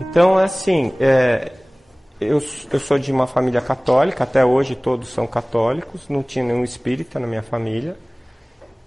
Então, assim, é, eu, eu sou de uma família católica, até hoje todos são católicos, não tinha nenhum espírita na minha família.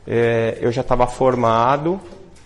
É, eu já estava formado,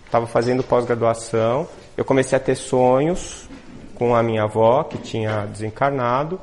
estava fazendo pós-graduação. Eu comecei a ter sonhos com a minha avó, que tinha desencarnado.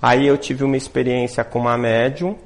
Aí eu tive uma experiência com uma médium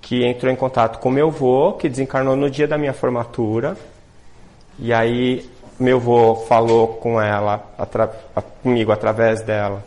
que entrou em contato com meu avô, que desencarnou no dia da minha formatura. E aí meu avô falou com ela, atra comigo através dela,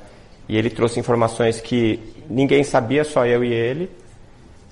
e ele trouxe informações que ninguém sabia, só eu e ele.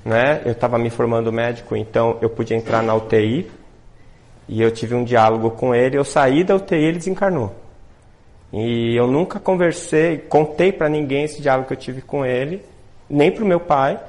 Né? Eu estava me formando médico, então eu podia entrar na UTI. E eu tive um diálogo com ele. Eu saí da UTI ele desencarnou. E eu nunca conversei, contei para ninguém esse diálogo que eu tive com ele, nem para o meu pai.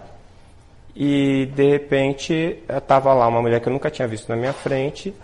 E de repente estava lá uma mulher que eu nunca tinha visto na minha frente,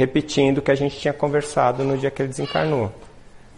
repetindo o que a gente tinha conversado no dia que ele desencarnou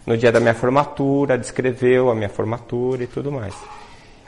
no dia da minha formatura, descreveu a minha formatura e tudo mais.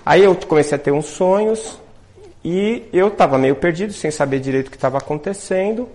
Aí eu comecei a ter uns sonhos e eu estava meio perdido, sem saber direito o que estava acontecendo.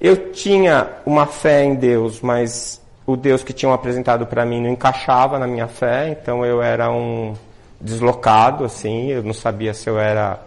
Eu tinha uma fé em Deus, mas o Deus que tinham apresentado para mim não encaixava na minha fé, então eu era um deslocado, assim, eu não sabia se eu era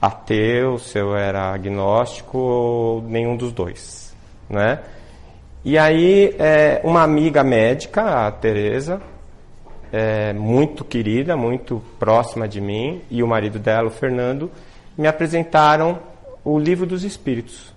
ateu, se eu era agnóstico ou nenhum dos dois, né? E aí, é, uma amiga médica, a Tereza, é, muito querida, muito próxima de mim, e o marido dela, o Fernando, me apresentaram o Livro dos Espíritos.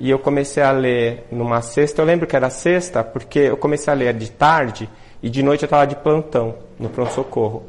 E eu comecei a ler numa sexta, eu lembro que era sexta, porque eu comecei a ler de tarde e de noite eu estava de plantão, no pronto-socorro.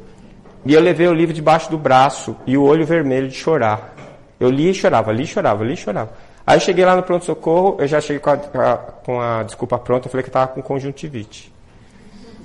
E eu levei o livro debaixo do braço e o olho vermelho de chorar. Eu li e chorava, li e chorava, li e chorava. Aí cheguei lá no pronto-socorro, eu já cheguei com a, com a desculpa pronta, eu falei que estava com conjuntivite.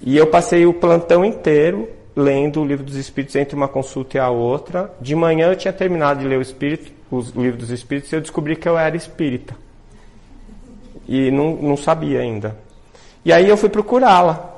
E eu passei o plantão inteiro lendo o livro dos Espíritos entre uma consulta e a outra. De manhã eu tinha terminado de ler o, Espírito, o livro dos Espíritos e eu descobri que eu era espírita. E não, não sabia ainda. E aí eu fui procurá-la.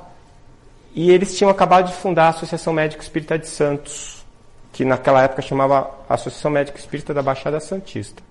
E eles tinham acabado de fundar a Associação Médica Espírita de Santos, que naquela época chamava Associação Médica Espírita da Baixada Santista.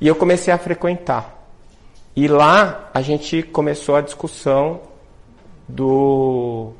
E eu comecei a frequentar. E lá a gente começou a discussão do,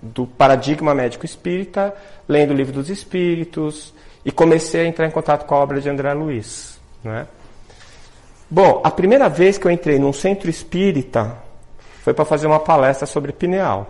do paradigma médico espírita, lendo o livro dos espíritos, e comecei a entrar em contato com a obra de André Luiz. Né? Bom, a primeira vez que eu entrei num centro espírita foi para fazer uma palestra sobre pineal.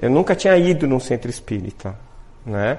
Eu nunca tinha ido num centro espírita. Né?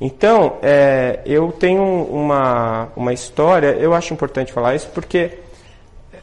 Então, é, eu tenho uma, uma história, eu acho importante falar isso, porque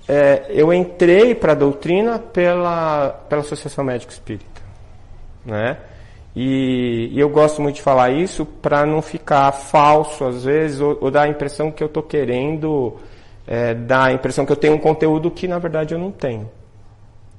é, eu entrei para a doutrina pela, pela Associação Médico Espírita. Né? E, e eu gosto muito de falar isso para não ficar falso, às vezes, ou, ou dar a impressão que eu estou querendo, é, dar a impressão que eu tenho um conteúdo que, na verdade, eu não tenho.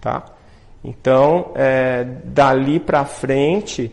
Tá? Então, é, dali para frente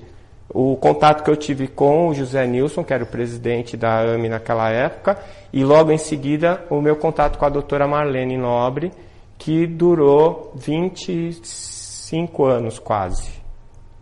o contato que eu tive com o José Nilson, que era o presidente da AME naquela época, e logo em seguida o meu contato com a doutora Marlene Nobre, que durou 25 anos quase.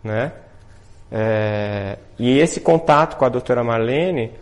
Né? É, e esse contato com a doutora Marlene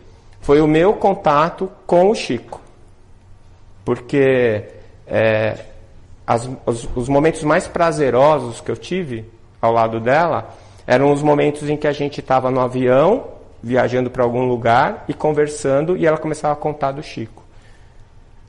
foi o meu contato com o Chico. Porque é, as, os, os momentos mais prazerosos que eu tive ao lado dela eram os momentos em que a gente estava no avião, viajando para algum lugar e conversando, e ela começava a contar do Chico.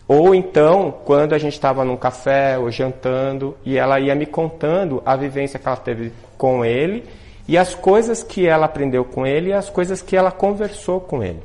Ou então, quando a gente estava num café ou jantando, e ela ia me contando a vivência que ela teve com ele, e as coisas que ela aprendeu com ele e as coisas que ela conversou com ele.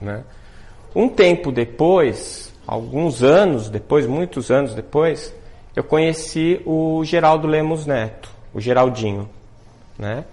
Né? Um tempo depois, alguns anos depois, muitos anos depois, eu conheci o Geraldo Lemos Neto, o Geraldinho. Né?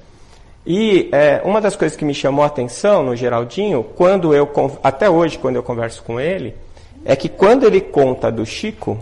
E é, uma das coisas que me chamou a atenção no Geraldinho, quando eu até hoje quando eu converso com ele, é que quando ele conta do Chico,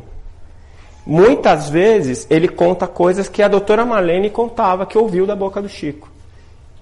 muitas vezes ele conta coisas que a doutora Marlene contava que ouviu da boca do Chico.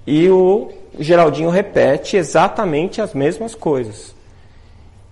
E o Geraldinho repete exatamente as mesmas coisas.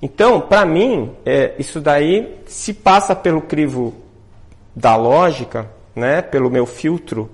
Então, para mim, é, isso daí se passa pelo crivo da lógica, né, pelo meu filtro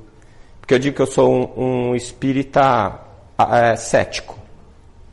porque eu digo que eu sou um, um espírita é, cético.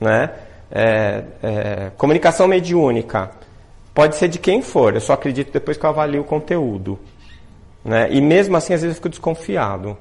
Né? É, é, comunicação mediúnica pode ser de quem for, eu só acredito depois que eu avalio o conteúdo. Né? E mesmo assim, às vezes eu fico desconfiado.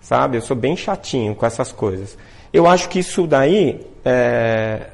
Sabe? Eu sou bem chatinho com essas coisas. Eu acho que isso daí é,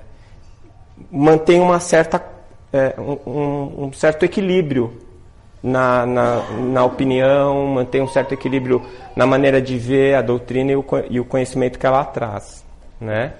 mantém uma certa, é, um, um, certo equilíbrio na, na, na, opinião, mantém um certo equilíbrio na maneira de ver a doutrina e o, e o conhecimento que ela traz. Né?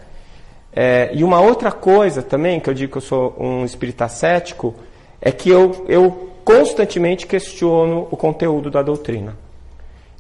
É, e uma outra coisa também, que eu digo que eu sou um espírita cético, é que eu, eu constantemente questiono o conteúdo da doutrina.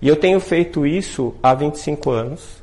E eu tenho feito isso há 25 anos.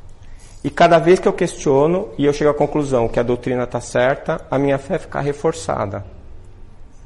E cada vez que eu questiono e eu chego à conclusão que a doutrina está certa, a minha fé fica reforçada.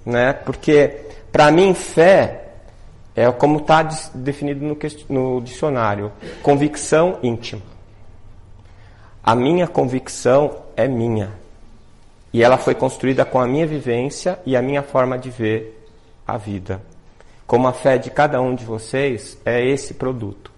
Né? Porque, para mim, fé é como está definido no, no dicionário: convicção íntima. A minha convicção é minha. E ela foi construída com a minha vivência e a minha forma de ver a vida. Como a fé de cada um de vocês é esse produto.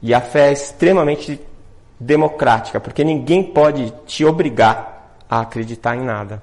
E a fé é extremamente democrática, porque ninguém pode te obrigar a acreditar em nada.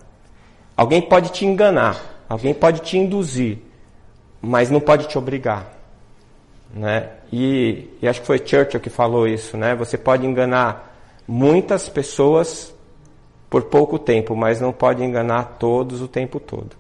Alguém pode te enganar, alguém pode te induzir, mas não pode te obrigar. Né? E, e acho que foi Churchill que falou isso, né? Você pode enganar muitas pessoas por pouco tempo, mas não pode enganar todos o tempo todo.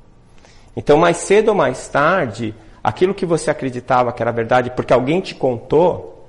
Então, mais cedo ou mais tarde, aquilo que você acreditava que era verdade, porque alguém te contou,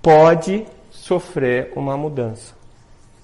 pode sofrer uma mudança.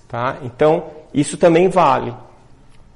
Tá? Então, isso também vale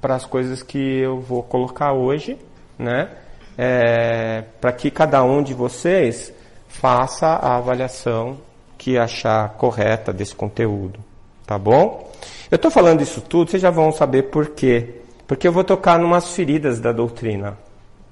para as coisas que eu vou colocar hoje, né? É, para que cada um de vocês faça a avaliação que achar correta desse conteúdo. Tá bom? Eu estou falando isso tudo, vocês já vão saber por quê. Porque eu vou tocar numas feridas da doutrina,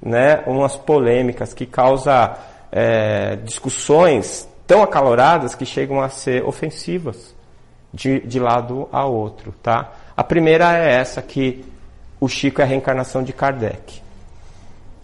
né? umas polêmicas que causam é, discussões tão acaloradas que chegam a ser ofensivas de, de lado a outro. Tá? A primeira é essa, que o Chico é a reencarnação de Kardec.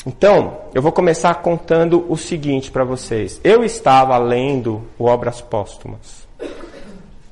Então, eu vou começar contando o seguinte para vocês. Eu estava lendo Obras Póstumas.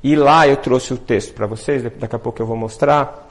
E lá eu trouxe o texto para vocês, daqui a pouco eu vou mostrar.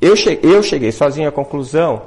Eu cheguei, eu cheguei sozinho à conclusão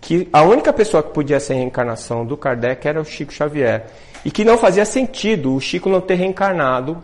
que a única pessoa que podia ser reencarnação do Kardec era o Chico Xavier. E que não fazia sentido o Chico não ter reencarnado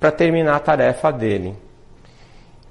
para terminar a tarefa dele.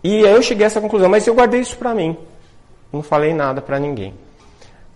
E eu cheguei a essa conclusão, mas eu guardei isso para mim. Não falei nada para ninguém.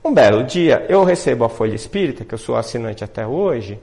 Um belo dia, eu recebo a Folha Espírita, que eu sou assinante até hoje,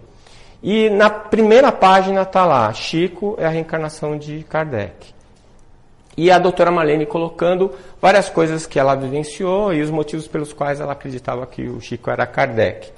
e na primeira página está lá, Chico é a reencarnação de Kardec. E a doutora Marlene colocando várias coisas que ela vivenciou e os motivos pelos quais ela acreditava que o Chico era Kardec.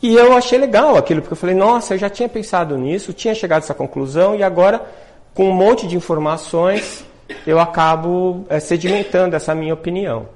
E eu achei legal aquilo, porque eu falei, nossa, eu já tinha pensado nisso, tinha chegado a essa conclusão e agora, com um monte de informações, eu acabo é, sedimentando essa minha opinião.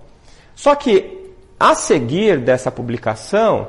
Só que, a seguir dessa publicação,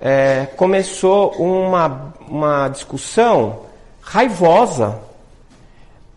é, começou uma, uma discussão raivosa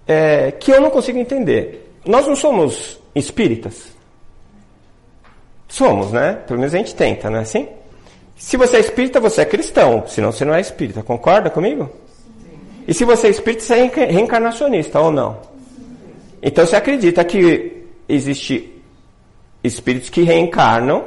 é, que eu não consigo entender. Nós não somos espíritas? Somos, né? Pelo menos a gente tenta, não é assim? Se você é espírita, você é cristão, senão você não é espírita. Concorda comigo? E se você é espírita, você é reencarnacionista ou não? Então você acredita que existe espíritos que reencarnam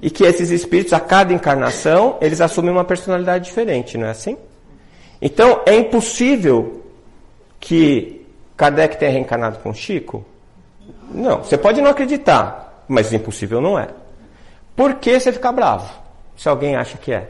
e que esses espíritos, a cada encarnação, eles assumem uma personalidade diferente, não é assim? Então, é impossível que Kardec tenha reencarnado com Chico? Não, você pode não acreditar, mas impossível não é. Por que você fica bravo, se alguém acha que é?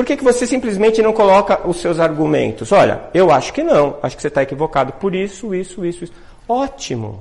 Por que, que você simplesmente não coloca os seus argumentos? Olha, eu acho que não, acho que você está equivocado por isso, isso, isso, isso. Ótimo.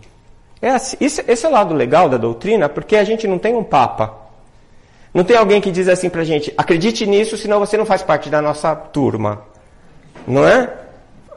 É assim, esse, esse é o lado legal da doutrina, porque a gente não tem um papa. Não tem alguém que diz assim pra gente, acredite nisso, senão você não faz parte da nossa turma. Não é?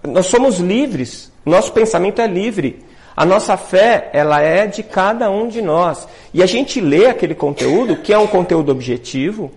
Nós somos livres, nosso pensamento é livre. A nossa fé, ela é de cada um de nós. E a gente lê aquele conteúdo, que é um conteúdo objetivo,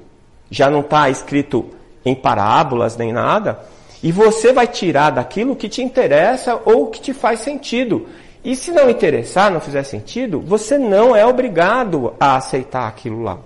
já não está escrito em parábolas nem nada, e você vai tirar daquilo que te interessa ou que te faz sentido. E se não interessar, não fizer sentido, você não é obrigado a aceitar aquilo lá.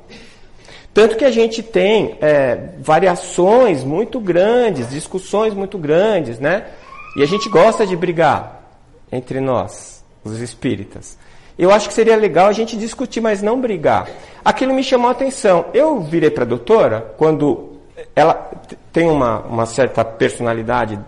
Tanto que a gente tem é, variações muito grandes, discussões muito grandes, né? E a gente gosta de brigar entre nós, os espíritas. Eu acho que seria legal a gente discutir, mas não brigar. Aquilo me chamou a atenção. Eu virei para a doutora, quando ela tem uma, uma certa personalidade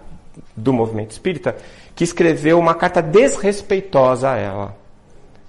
do movimento espírita que escreveu uma carta desrespeitosa a ela.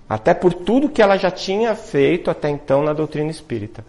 Até por tudo que ela já tinha feito até então na doutrina espírita.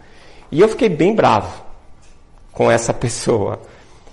E eu fiquei bem bravo com essa pessoa.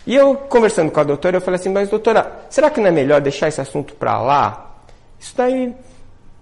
E eu, conversando com a doutora, eu falei assim, mas doutora, será que não é melhor deixar esse assunto para lá? Isso daí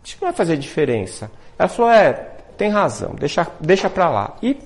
isso não vai fazer diferença. Ela falou, é, tem razão, deixa, deixa para lá. E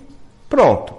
pronto.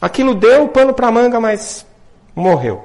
Aquilo deu pano para manga, mas morreu.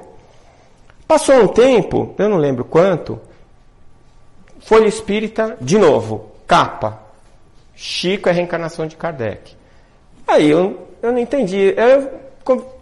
Passou um tempo, eu não lembro quanto, Folha Espírita, de novo, capa. Chico é reencarnação de Kardec. Aí eu, eu não entendi. Eu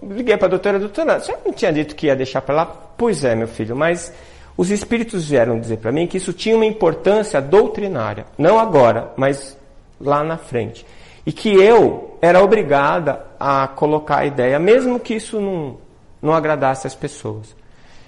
liguei para a doutora, doutora, você não tinha dito que ia deixar para lá? Pois é, meu filho, mas os espíritos vieram dizer para mim que isso tinha uma importância doutrinária. Não agora, mas lá na frente. E que eu era obrigada a colocar a ideia, mesmo que isso não, não agradasse as pessoas.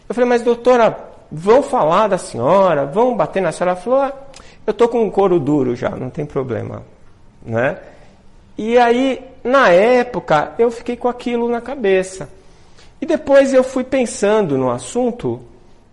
Eu falei, mas doutora, vão falar da senhora, vão bater na senhora. Ela falou, ah, eu estou com um couro duro já, não tem problema. Né? E aí, na época, eu fiquei com aquilo na cabeça. E depois eu fui pensando no assunto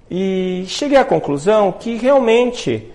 e cheguei à conclusão que realmente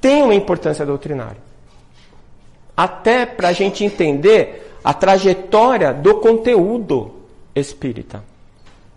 tem uma importância doutrinária. Até para a gente entender a trajetória do conteúdo espírita.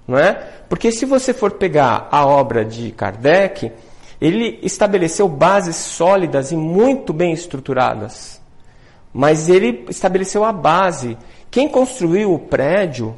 Não é? Porque se você for pegar a obra de Kardec, ele estabeleceu bases sólidas e muito bem estruturadas. Mas ele estabeleceu a base. Quem construiu o prédio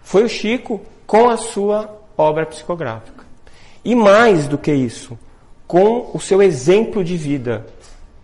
foi o Chico com a sua obra psicográfica. E mais do que isso, com o seu exemplo de vida,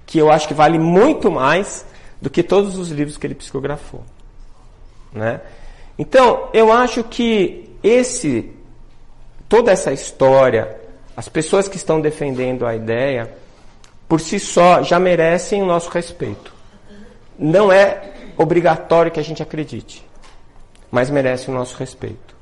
que eu acho que vale muito mais do que todos os livros que ele psicografou. Né? Então, eu acho que esse toda essa história, as pessoas que estão defendendo a ideia, por si só já merecem o nosso respeito. Não é obrigatório que a gente acredite, mas merece o nosso respeito.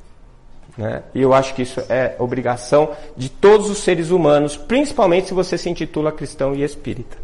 Né? E eu acho que isso é obrigação de todos os seres humanos, principalmente se você se intitula cristão e espírita.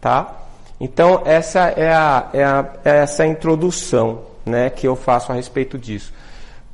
Tá? Então, essa é, a, é, a, é essa introdução né, que eu faço a respeito disso.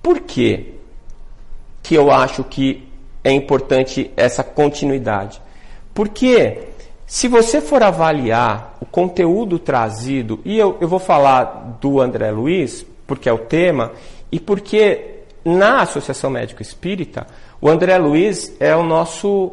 Por quê que eu acho que é importante essa continuidade? Porque se você for avaliar o conteúdo trazido, e eu, eu vou falar do André Luiz, porque é o tema, e porque na Associação Médico Espírita, o André Luiz é o nosso,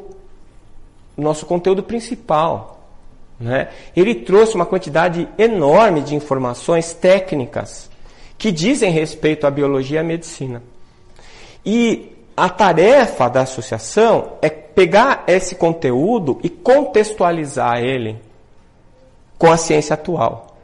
nosso conteúdo principal. Né? Ele trouxe uma quantidade enorme de informações técnicas que dizem respeito à biologia e à medicina. E a tarefa da associação é pegar esse conteúdo e contextualizar ele com a ciência atual.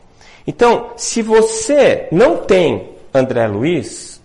Então, se você não tem André Luiz,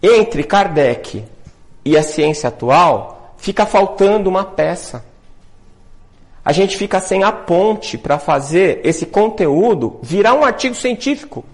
entre Kardec e a ciência atual, fica faltando uma peça. A gente fica sem a ponte para fazer esse conteúdo virar um artigo científico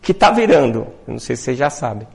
que está virando. Eu não sei se vocês já sabem.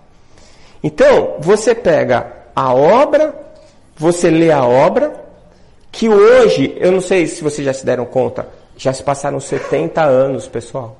Então, você pega a obra, você lê a obra, que hoje, eu não sei se vocês já se deram conta, já se passaram 70 anos, pessoal,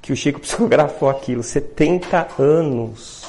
que o Chico psicografou aquilo. 70 anos.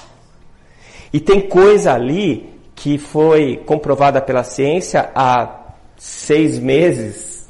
E tem coisa ali que foi comprovada pela ciência há seis meses.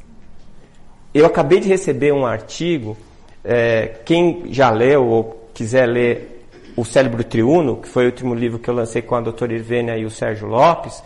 Eu acabei de receber um artigo é, quem já leu ou quiser ler O Cérebro Triuno, que foi o último livro que eu lancei com a doutora Irvênia e o Sérgio Lopes,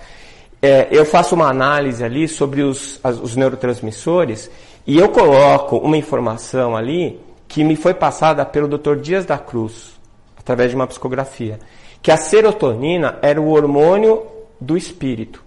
é, eu faço uma análise ali sobre os, as, os neurotransmissores e eu coloco uma informação ali que me foi passada pelo Dr. Dias da Cruz, através de uma psicografia, que a serotonina era o hormônio do espírito.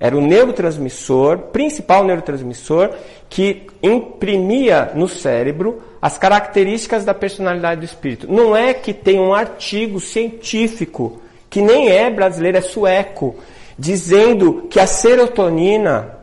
Era o neurotransmissor, principal neurotransmissor, que imprimia no cérebro as características da personalidade do espírito. Não é que tem um artigo científico, que nem é brasileiro, é sueco, dizendo que a serotonina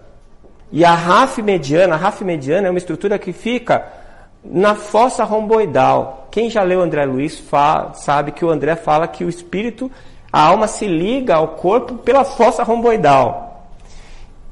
e a RAF mediana, a RAF mediana é uma estrutura que fica na fossa romboidal. Quem já leu André Luiz fala, sabe que o André fala que o espírito, a alma se liga ao corpo pela fossa romboidal.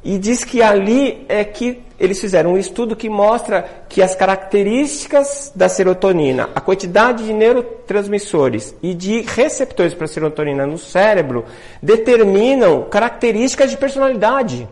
E diz que ali é que eles fizeram um estudo que mostra que as características da serotonina, a quantidade de neurotransmissores e de receptores para serotonina no cérebro determinam características de personalidade.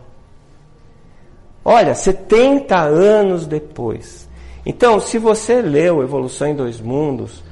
Olha, 70 anos depois. Então, se você leu Evolução em Dois Mundos,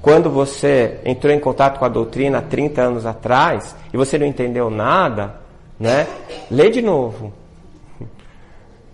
quando você entrou em contato com a doutrina há 30 anos atrás e você não entendeu nada, né? Lê de novo.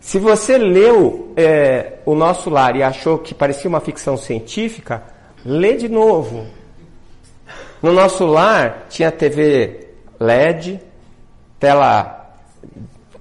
Se você leu é, O Nosso Lar e achou que parecia uma ficção científica, lê de novo. No Nosso Lar tinha TV LED, tela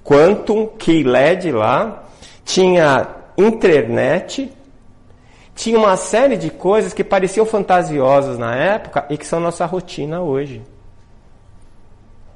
Quantum, Key LED lá, tinha internet, tinha uma série de coisas que pareciam fantasiosas na época e que são nossa rotina hoje.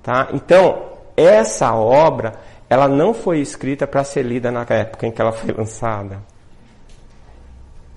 Tá? Então, essa obra, ela não foi escrita para ser lida na época em que ela foi lançada.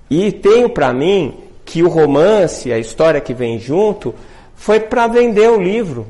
E tenho para mim que o romance, a história que vem junto, foi para vender o livro.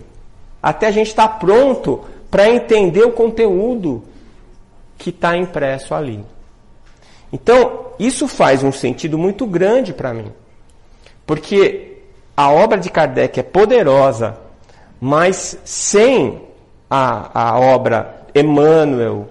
Até a gente estar tá pronto para entender o conteúdo que está impresso ali. Então, isso faz um sentido muito grande para mim. Porque a obra de Kardec é poderosa, mas sem a, a obra Emmanuel,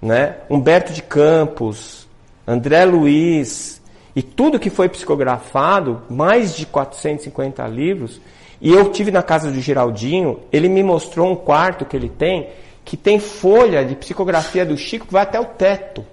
né? Humberto de Campos, André Luiz e tudo que foi psicografado, mais de 450 livros, e eu tive na casa do Geraldinho, ele me mostrou um quarto que ele tem, que tem folha de psicografia do Chico que vai até o teto.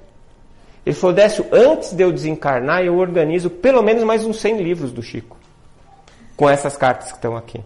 Ele falou, Décio, antes de eu desencarnar, eu organizo pelo menos mais uns 100 livros do Chico. Com essas cartas que estão aqui.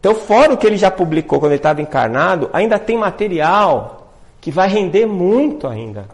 Então, fora o que ele já publicou quando ele estava encarnado, ainda tem material que vai render muito ainda.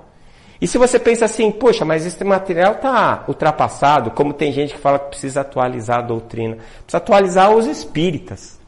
E se você pensa assim, poxa, mas esse material está ultrapassado, como tem gente que fala que precisa atualizar a doutrina, precisa atualizar os espíritas.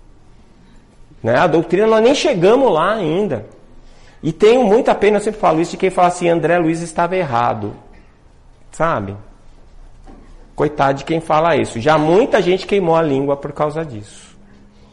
Né? A doutrina nós nem chegamos lá ainda. E tenho muita pena, eu sempre falo isso, de quem fala assim, André Luiz estava errado. Sabe? Coitado de quem fala isso. Já muita gente queimou a língua por causa disso.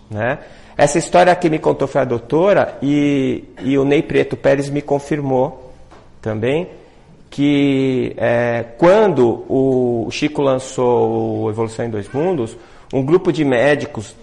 Né? Essa história que me contou foi a doutora e, e o Ney Preto Pérez me confirmou também que é, quando o Chico lançou Evolução em Dois Mundos, um grupo de médicos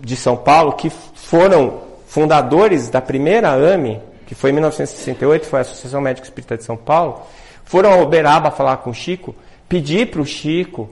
de São Paulo que foram fundadores da primeira AME, que foi em 1968, foi a Associação Médica Espírita de São Paulo, foram a Uberaba falar com o Chico, pedir para o Chico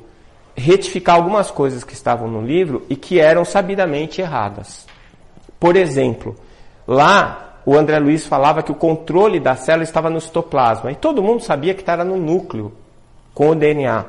retificar algumas coisas que estavam no livro e que eram sabidamente erradas. Por exemplo, lá o André Luiz falava que o controle da célula estava no citoplasma e todo mundo sabia que estava no núcleo com o DNA.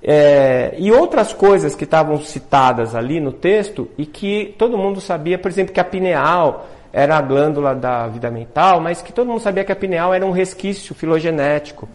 É, e outras coisas que estavam citadas ali no texto e que todo mundo sabia, por exemplo, que a pineal era a glândula da vida mental, mas que todo mundo sabia que a pineal era um resquício filogenético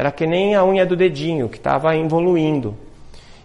era que nem a unha do dedinho, que estava evoluindo.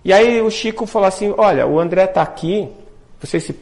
E aí o Chico falou assim: Olha, o André está aqui, vocês se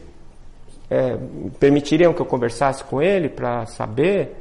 é, permitiriam que eu conversasse com ele para saber?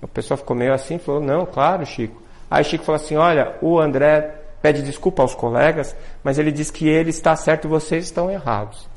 A pessoa ficou meio assim, falou: Não, claro, Chico. Aí Chico falou assim: Olha, o André pede desculpa aos colegas, mas ele diz que ele está certo e vocês estão errados.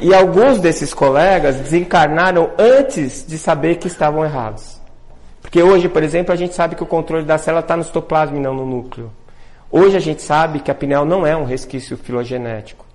E alguns desses colegas desencarnaram antes de saber que estavam errados. Porque hoje, por exemplo, a gente sabe que o controle da célula está no citoplasma e não no núcleo. Hoje a gente sabe que a pineal não é um resquício filogenético.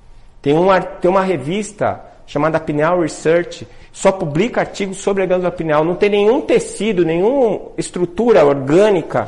Tem uma, tem uma revista chamada Pineal Research, só publica artigos sobre a glândula pineal. Não tem nenhum tecido, nenhuma estrutura orgânica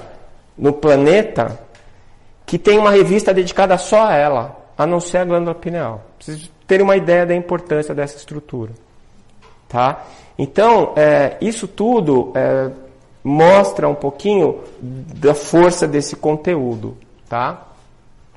no planeta que tem uma revista dedicada só a ela, a não ser a glândula pineal. Vocês terem uma ideia da importância dessa estrutura. Tá? Então, é, isso tudo é, mostra um pouquinho da força desse conteúdo, tá?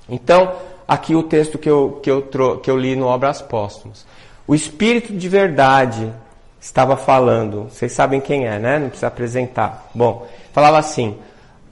Então, aqui o texto que eu, que eu, que eu li no Obras Póstumas. O Espírito de Verdade estava falando, vocês sabem quem é, né? Não precisa apresentar. Bom, falava assim: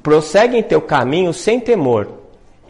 prossegue em teu caminho sem temor.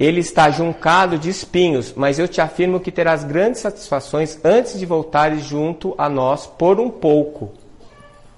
Ele está juncado de espinhos, mas eu te afirmo que terás grandes satisfações antes de voltares junto a nós por um pouco.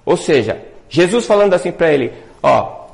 Ou seja, Jesus falando assim para ele: Ó,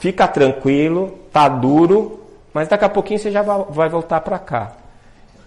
fica tranquilo, tá duro, mas daqui a pouquinho você já vai voltar para cá.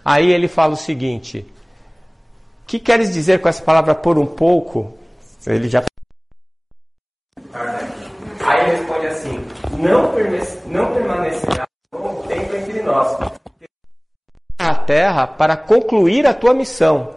Aí ele fala o seguinte: que queres dizer com essa palavra por um pouco? Ele já. Aí ele responde assim: Não, não permanecerá longo tempo entre nós. A terra para concluir a tua missão,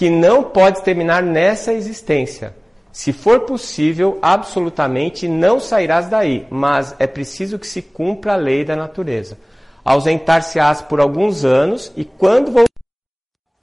que não pode terminar nessa existência. Se for possível, absolutamente não sairás daí, mas é preciso que se cumpra a lei da natureza. Ausentar-se-ás por alguns anos e quando voltar,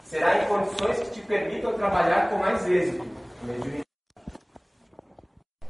será em condições que te permitam trabalhar com mais êxito.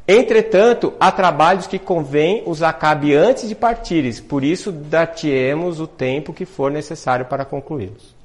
Entretanto, há trabalhos que convém os acabe antes de partires, por isso dar-te-emos o tempo que for necessário para concluí-los.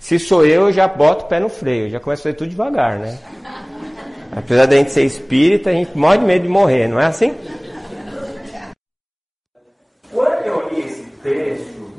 Se sou eu, eu já boto o pé no freio, já começo a fazer tudo devagar, né? Apesar da gente ser espírita, a gente morre de medo de morrer, não é assim? Quando eu li esse texto,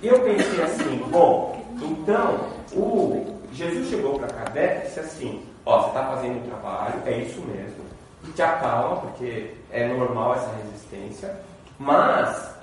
eu pensei assim, bom, então o Jesus chegou para Kardec e disse assim, ó, você está fazendo um trabalho, é isso mesmo, te acalma, porque é normal essa resistência, mas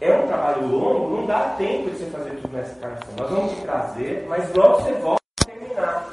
é um trabalho longo, não dá tempo de você fazer tudo nessa encarnação. Nós vamos te trazer, mas logo você volta a terminar.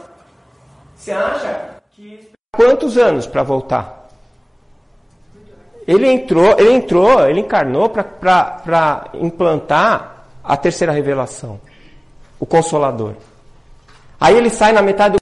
Você acha que quantos anos para voltar? Ele entrou, ele entrou, ele encarnou para implantar a terceira revelação, o Consolador. Aí ele sai na metade do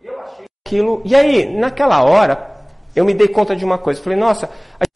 Eu achei aquilo. E aí, naquela hora, eu me dei conta de uma coisa. Falei, nossa, a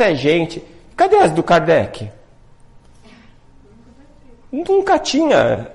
tudo é gente. Cadê as do Kardec? Nunca tinha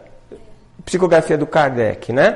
psicografia do Kardec, né?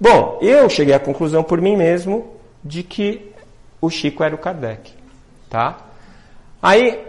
Bom, eu cheguei à conclusão por mim mesmo de que o Chico era o Kardec, tá? Aí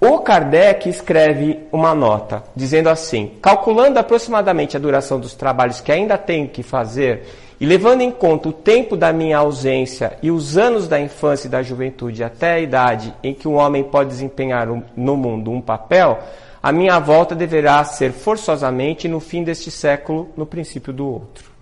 o Kardec escreve uma nota dizendo assim: calculando aproximadamente a duração dos trabalhos que ainda tenho que fazer e levando em conta o tempo da minha ausência e os anos da infância e da juventude até a idade em que um homem pode desempenhar no mundo um papel, a minha volta deverá ser forçosamente no fim deste século, no princípio do outro.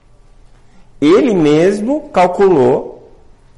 Ele mesmo calculou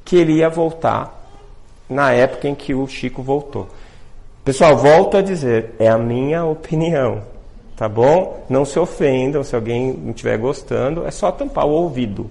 que ele ia voltar na época em que o Chico voltou. Pessoal, volto a dizer, é a minha opinião, tá bom? Não se ofendam, se alguém não estiver gostando, é só tampar o ouvido,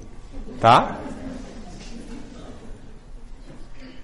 tá?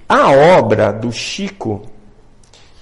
A obra do Chico,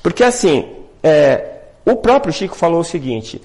porque assim, é, o próprio Chico falou o seguinte: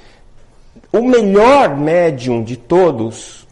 o melhor médium de todos,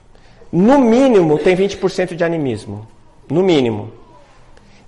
no mínimo, tem 20% de animismo. No mínimo.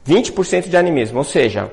20% de animismo. Ou seja,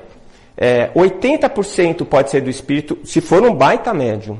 é, 80% pode ser do espírito, se for um baita médium.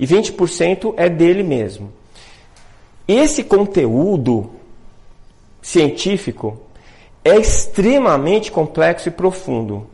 E 20% é dele mesmo. Esse conteúdo científico é extremamente complexo e profundo.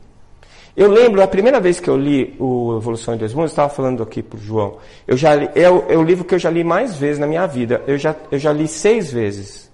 Eu lembro, a primeira vez que eu li o Evolução em Dois Mundos, estava falando aqui para o João, eu já li, é, é o livro que eu já li mais vezes na minha vida. Eu já, eu já li seis vezes.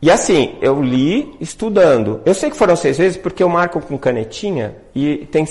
E assim, eu li estudando. Eu sei que foram seis vezes porque eu marco com canetinha e tem,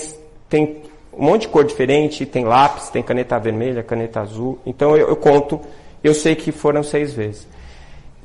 tem um monte de cor diferente, tem lápis, tem caneta vermelha, caneta azul. Então eu, eu conto, eu sei que foram seis vezes.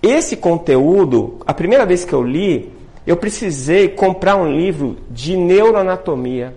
Esse conteúdo, a primeira vez que eu li, eu precisei comprar um livro de neuroanatomia.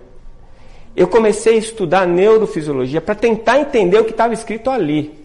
Eu comecei a estudar neurofisiologia para tentar entender o que estava escrito ali.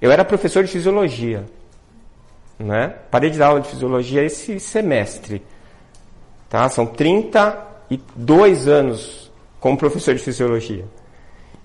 Eu era professor de fisiologia. Né? Parei de dar aula de fisiologia esse semestre. Tá? São 32 anos como professor de fisiologia.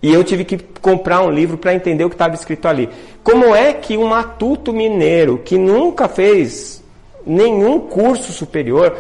E eu tive que comprar um livro para entender o que estava escrito ali. Como é que um matuto mineiro que nunca fez nenhum curso superior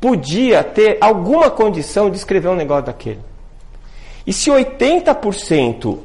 podia ter alguma condição de escrever um negócio daquele. E se 80%,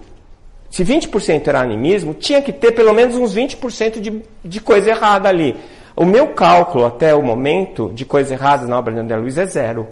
se 20% era animismo, tinha que ter pelo menos uns 20% de, de coisa errada ali. O meu cálculo até o momento de coisa errada na obra de André Luiz é zero.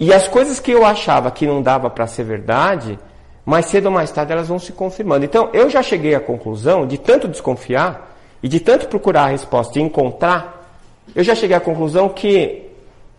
E as coisas que eu achava que não dava para ser verdade, mais cedo ou mais tarde elas vão se confirmando. Então eu já cheguei à conclusão de tanto desconfiar e de tanto procurar a resposta e encontrar, eu já cheguei à conclusão que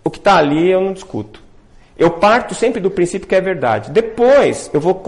o que está ali eu não discuto. Eu parto sempre do princípio que é verdade. Depois eu vou,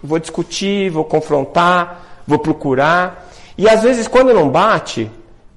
vou discutir, vou confrontar, vou procurar. E às vezes quando não bate,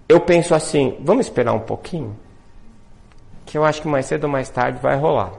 eu penso assim, vamos esperar um pouquinho? que eu acho que mais cedo ou mais tarde vai rolar.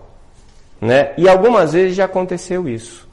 Né? E algumas vezes já aconteceu isso.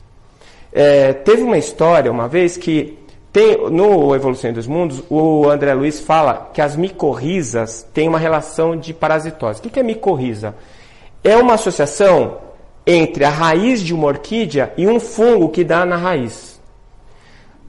É, teve uma história uma vez que tem, no Evolução dos Mundos, o André Luiz fala que as micorrizas têm uma relação de parasitose. O que é micorriza? É uma associação entre a raiz de uma orquídea e um fungo que dá na raiz.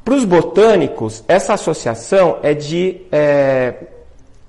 Para os botânicos, essa associação é de é,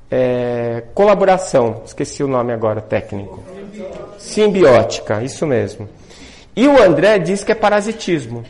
é, colaboração, esqueci o nome agora técnico. Simbiótica, isso mesmo. E o André diz que é parasitismo.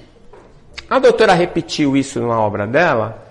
A doutora repetiu isso numa obra dela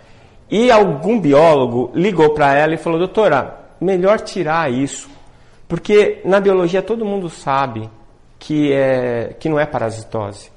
e algum biólogo ligou para ela e falou: Doutora, melhor tirar isso, porque na biologia todo mundo sabe que, é, que não é parasitose.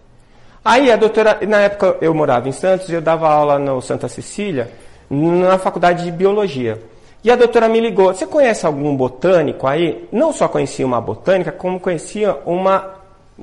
Aí a doutora, na época eu morava em Santos e eu dava aula no Santa Cecília, na faculdade de biologia. E a doutora me ligou: Você conhece algum botânico aí? Não só conhecia uma botânica, como conhecia uma,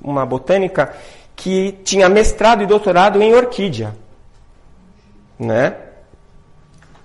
uma botânica que tinha mestrado e doutorado em orquídea. Né?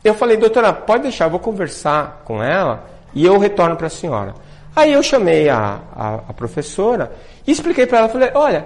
Eu falei, doutora, pode deixar, eu vou conversar com ela e eu retorno para a senhora. Aí eu chamei a, a, a professora e expliquei para ela, falei, olha,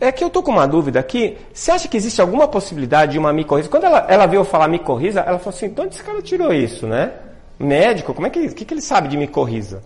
é que eu estou com uma dúvida aqui. Você acha que existe alguma possibilidade de uma micorriza? Quando ela, ela viu eu falar micorriza, ela falou assim, de onde esse cara tirou isso, né? Médico, como é que, que, que ele sabe de micorriza?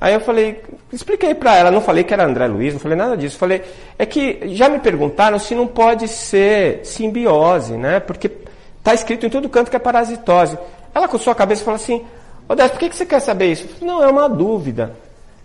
Aí eu falei, expliquei para ela, não falei que era André Luiz, não falei nada disso. Falei, é que já me perguntaram se não pode ser simbiose, né? Porque está escrito em todo canto que é parasitose. Ela com sua cabeça falou assim, Odete, por que, que você quer saber isso? Falei, não, é uma dúvida.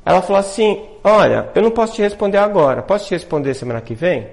Ela falou assim, olha, eu não posso te responder agora, posso te responder semana que vem?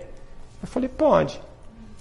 Eu falei, pode.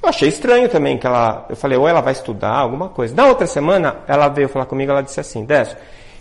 Eu achei estranho também que ela, eu falei, ou ela vai estudar alguma coisa. Na outra semana, ela veio falar comigo, ela disse assim, Décio,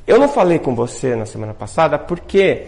eu não falei com você na semana passada porque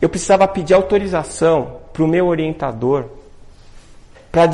eu precisava pedir autorização para o meu orientador para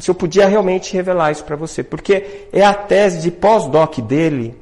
se eu podia realmente revelar isso para você. Porque é a tese de pós-doc dele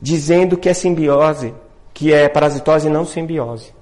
dizendo que é simbiose, que é parasitose e não simbiose.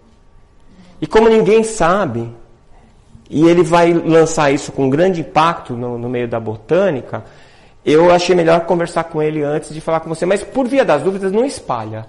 E como ninguém sabe, e ele vai lançar isso com grande impacto no, no meio da botânica, eu achei melhor conversar com ele antes de falar com você. Mas por via das dúvidas, não espalha.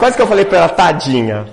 Quase que eu falei para ela, tadinha.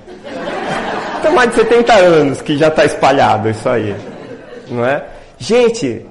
Tem mais de 70 anos que já está espalhado isso aí. Não é? Gente,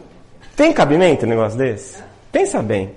tem cabimento um negócio desse? Pensa bem.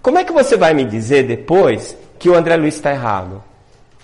Como é que você vai me dizer depois que o André Luiz está errado?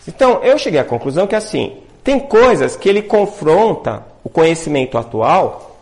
Então, eu cheguei à conclusão que assim, tem coisas que ele confronta o conhecimento atual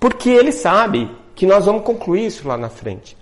porque ele sabe que nós vamos concluir isso lá na frente.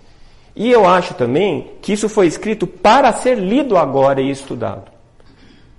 E eu acho também que isso foi escrito para ser lido agora e estudado.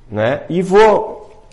Né? E vou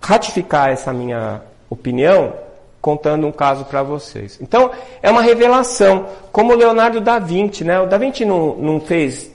ratificar essa minha opinião contando um caso para vocês. Então, é uma revelação, como Leonardo da Vinci. Né? O da Vinci não, não fez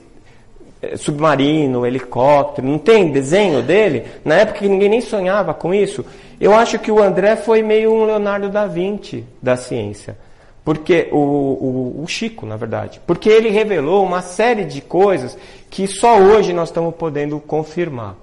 submarino, helicóptero, não tem desenho dele? Na época que ninguém nem sonhava com isso. Eu acho que o André foi meio um Leonardo da Vinci da ciência. Porque o, o, o Chico, na verdade. Porque ele revelou uma série de coisas que só hoje nós estamos podendo confirmar.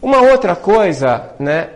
Uma outra coisa, né,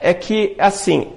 é que, assim,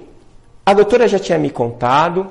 a doutora já tinha me contado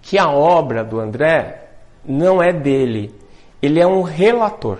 que a obra do André não é dele, ele é um relator.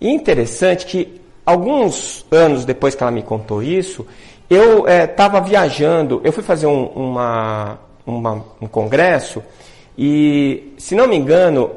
E interessante que, alguns anos depois que ela me contou isso, eu estava eh, é, viajando, eu fui fazer um, uma, uma, um congresso e, se não me engano,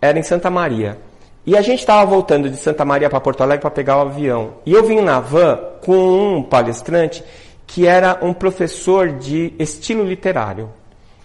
era em Santa Maria. E a gente estava voltando de Santa Maria para Porto Alegre para pegar o avião. E eu vim na van com um palestrante que era um professor de estilo literário.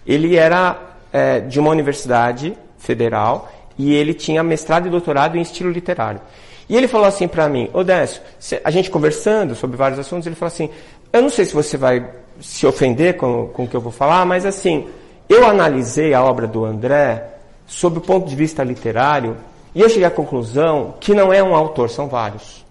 Ele era é, de uma universidade federal e ele tinha mestrado e doutorado em estilo literário. E ele falou assim para mim, Odécio, a gente conversando sobre vários assuntos, ele falou assim, eu não sei se você vai se ofender com, com o que eu vou falar, mas assim, eu analisei a obra do André sob o ponto de vista literário e eu cheguei à conclusão que não é um autor, são vários.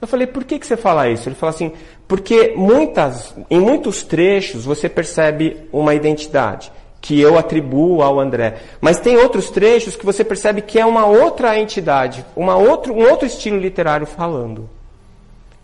Eu falei, por que, que você fala isso? Ele falou assim, porque muitas, em muitos trechos você percebe uma identidade que eu atribuo ao André. Mas tem outros trechos que você percebe que é uma outra entidade, uma outro, um outro estilo literário falando.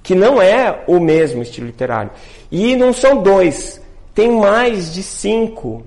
Que não é o mesmo estilo literário. E não são dois, tem mais de cinco,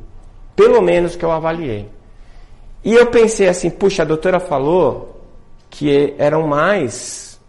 pelo menos que eu avaliei. E eu pensei assim, puxa, a doutora falou que eram mais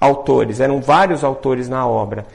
autores, eram vários autores na obra.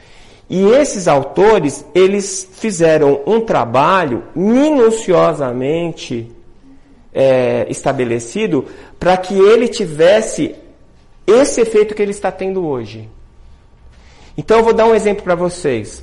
E esses autores, eles fizeram um trabalho minuciosamente é, estabelecido para que ele tivesse esse efeito que ele está tendo hoje. Então eu vou dar um exemplo para vocês.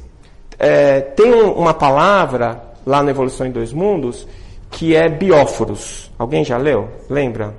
É, tem um, uma palavra lá no Evolução em Dois Mundos que é bióforos. Alguém já leu? Lembra?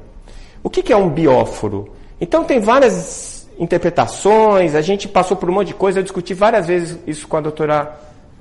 O que, que é um bióforo? Então tem várias interpretações, a gente passou por um monte de coisa, eu discuti várias vezes isso com a doutora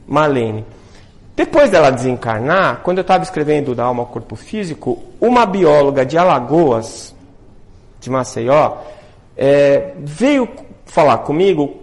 Malene. Depois dela desencarnar, quando eu estava escrevendo da alma ao corpo físico, uma bióloga de Alagoas, de Maceió, é, veio falar comigo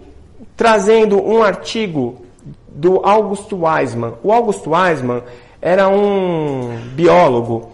trazendo um artigo do Augusto Weismann. O Augusto Weismann era um biólogo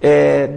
é,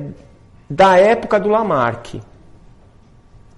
da época do Lamarck.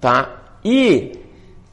Tá? E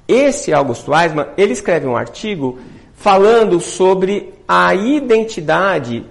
esse Augusto Weismann, ele escreve um artigo falando sobre a identidade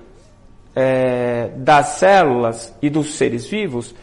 é, das células e dos seres vivos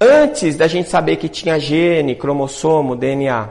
antes da gente saber que tinha gene, cromossomo, DNA.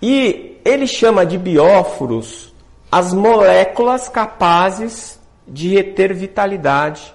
E ele chama de bióforos as moléculas capazes de reter vitalidade.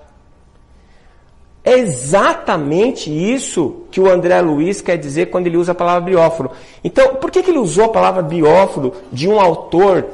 É exatamente isso que o André Luiz quer dizer quando ele usa a palavra bióforo. Então, por que, que ele usou a palavra bióforo de um autor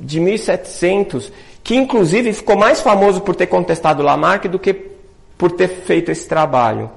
de 1700, que inclusive ficou mais famoso por ter contestado Lamarck do que por ter feito esse trabalho?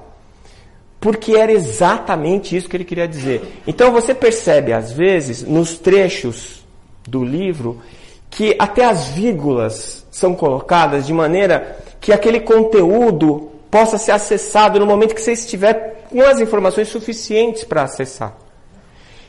Porque era exatamente isso que ele queria dizer. Então você percebe, às vezes, nos trechos do livro, que até as vírgulas são colocadas de maneira que aquele conteúdo possa ser acessado no momento que você estiver com as informações suficientes para acessar.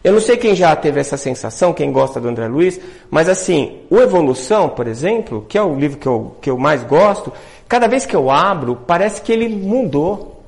Eu não sei quem já teve essa sensação, quem gosta do André Luiz, mas assim, o Evolução, por exemplo, que é o livro que eu, que eu mais gosto, cada vez que eu abro, parece que ele mudou.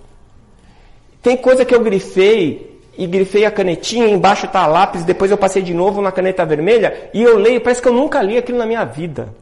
Tem coisa que eu grifei e grifei a canetinha, embaixo está lápis, depois eu passei de novo na caneta vermelha e eu leio, parece que eu nunca li aquilo na minha vida.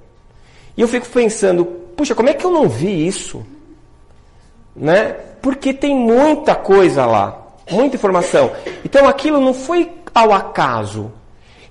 E eu fico pensando, puxa, como é que eu não vi isso? Né? Porque tem muita coisa lá, muita informação. Então aquilo não foi ao acaso.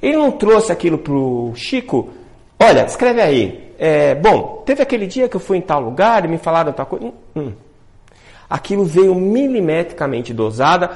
Ele não trouxe aquilo para o Chico. Olha, escreve aí. É, bom, teve aquele dia que eu fui em tal lugar e me falaram tal coisa. Hum, hum. Aquilo veio milimetricamente dosada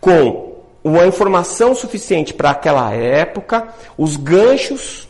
com uma informação suficiente para aquela época, os ganchos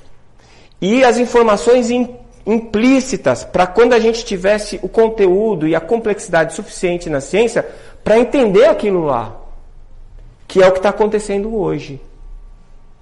e as informações implícitas para quando a gente tivesse o conteúdo e a complexidade suficiente na ciência para entender aquilo lá que é o que está acontecendo hoje.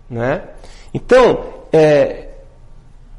Né? Então, é,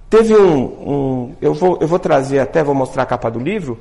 teve um, um, eu, vou, eu vou trazer até, vou mostrar a capa do livro,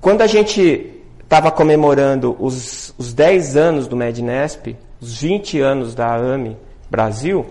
quando a gente estava comemorando os, os 10 anos do MEDNESP, os 20 anos da AME Brasil,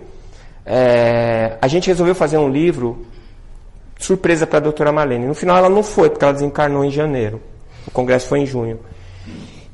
é, a gente resolveu fazer um livro surpresa para a doutora Malene. No final ela não foi, porque ela desencarnou em janeiro. O congresso foi em junho.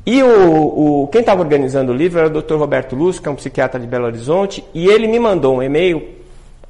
E o, o quem estava organizando o livro era o Dr. Roberto Lúcio, que é um psiquiatra de Belo Horizonte, e ele me mandou um e-mail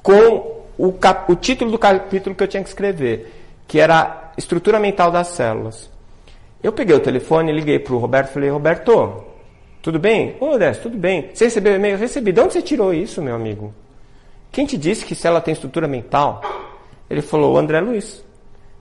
com o, cap, o título do capítulo que eu tinha que escrever, que era Estrutura Mental das Células. Eu peguei o telefone, liguei para o Roberto e falei, Roberto, tudo bem? Ô, Odessa, tudo bem. Você recebeu o e-mail? Recebi. De onde você tirou isso, meu amigo? Quem te disse que célula tem estrutura mental? Ele falou, André Luiz.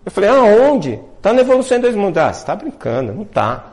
Eu falei, aonde? Está na Evolução em Dois Mundos. Ah, você está brincando, não está.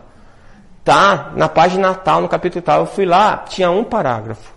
Tá na página tal, no capítulo tal. Eu fui lá, tinha um parágrafo.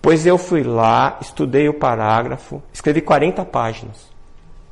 Pois eu fui lá, estudei o parágrafo, escrevi 40 páginas.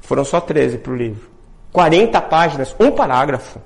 Foram só 13 para o livro. 40 páginas, um parágrafo.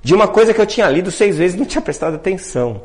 De uma coisa que eu tinha lido seis vezes e não tinha prestado atenção.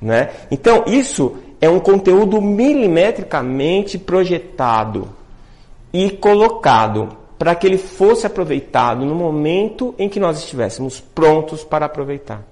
Né? Então, isso é um conteúdo milimetricamente projetado e colocado para que ele fosse aproveitado no momento em que nós estivéssemos prontos para aproveitar.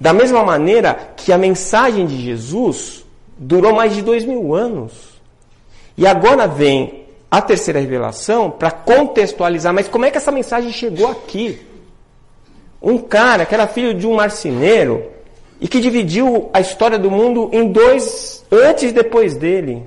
Da mesma maneira que a mensagem de Jesus durou mais de dois mil anos. E agora vem a terceira revelação para contextualizar, mas como é que essa mensagem chegou aqui? Um cara que era filho de um marceneiro e que dividiu a história do mundo em dois, antes e depois dele.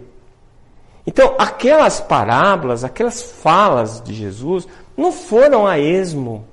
Então, aquelas parábolas, aquelas falas de Jesus, não foram a esmo.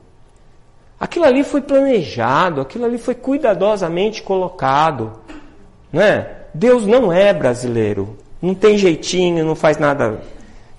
Aquilo ali foi planejado, aquilo ali foi cuidadosamente colocado. Né? Deus não é brasileiro. Não tem jeitinho, não faz nada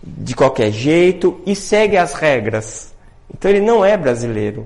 de qualquer jeito e segue as regras. Então ele não é brasileiro,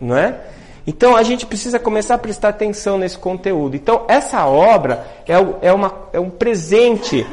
não é? Então a gente precisa começar a prestar atenção nesse conteúdo. Então essa obra é, é, uma, é um presente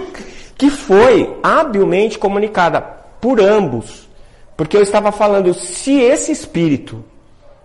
que foi habilmente comunicada por ambos. Porque eu estava falando, se esse espírito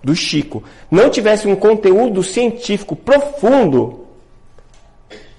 do Chico não tivesse um conteúdo científico profundo,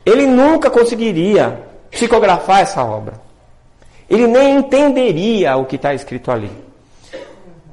ele nunca conseguiria psicografar essa obra. Ele nem entenderia o que está escrito ali.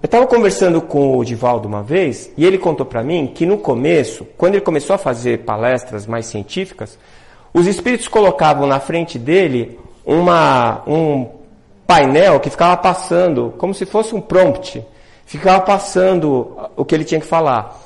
Eu estava conversando com o Divaldo uma vez e ele contou para mim que no começo, quando ele começou a fazer palestras mais científicas, os espíritos colocavam na frente dele uma, um painel que ficava passando, como se fosse um prompt, ficava passando o que ele tinha que falar.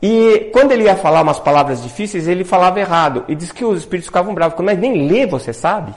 E quando ele ia falar umas palavras difíceis, ele falava errado. E diz que os espíritos ficavam bravos. Mas nem ler você sabe?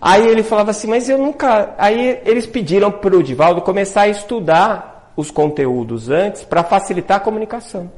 Aí ele falava assim, mas eu nunca. Aí eles pediram para o Divaldo começar a estudar os conteúdos antes para facilitar a comunicação.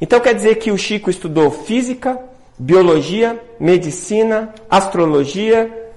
Então quer dizer que o Chico estudou física, biologia, medicina, astrologia,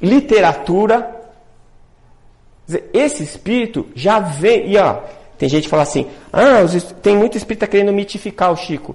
literatura. Esse espírito já vem. E ó, tem gente que fala assim: ah, tem muito espírita querendo mitificar o Chico.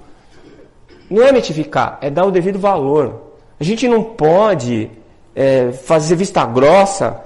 Não é mitificar, é dar o devido valor. A gente não pode é, fazer vista grossa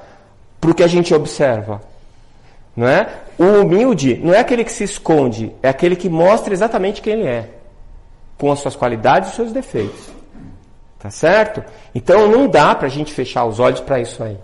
para o que a gente observa. Não é? O humilde não é aquele que se esconde, é aquele que mostra exatamente quem ele é, com as suas qualidades e seus defeitos. Tá certo? Então não dá para a gente fechar os olhos para isso aí.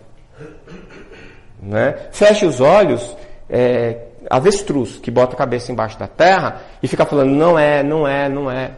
Não é? Feche os olhos, é, avestruz que bota a cabeça embaixo da terra e fica falando não é, não é, não é.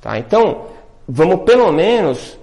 Tá? Então, vamos pelo menos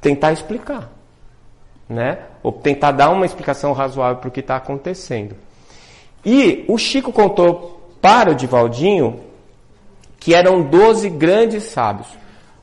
tentar explicar, né? Ou tentar dar uma explicação razoável para o que está acontecendo. E o Chico contou para o Divaldinho que eram 12 grandes sábios.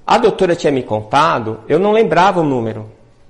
A doutora tinha me contado, eu não lembrava o número,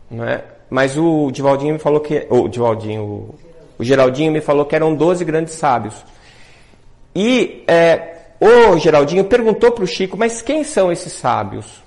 né? mas o Divaldinho me falou que. O Divaldinho, o, o Geraldinho me falou que eram 12 grandes sábios. E é, o Geraldinho perguntou para o Chico, mas quem são esses sábios?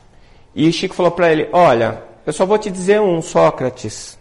E Chico falou para ele: Olha, eu só vou te dizer um, Sócrates.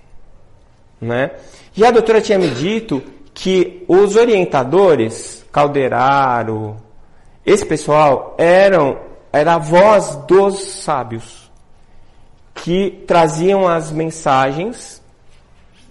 Né? E a doutora tinha me dito que os orientadores, Calderaro, esse pessoal, eram era a voz dos sábios que traziam as mensagens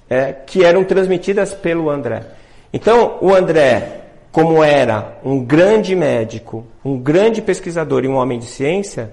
é, que eram transmitidas pelo André. Então, o André, como era um grande médico, um grande pesquisador e um homem de ciência,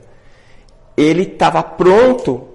ele estava pronto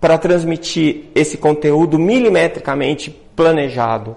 para transmitir esse conteúdo milimetricamente planejado,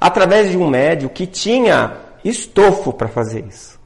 através de um médio que tinha estofo para fazer isso,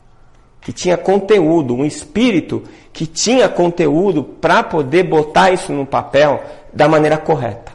que tinha conteúdo, um espírito que tinha conteúdo para poder botar isso no papel da maneira correta,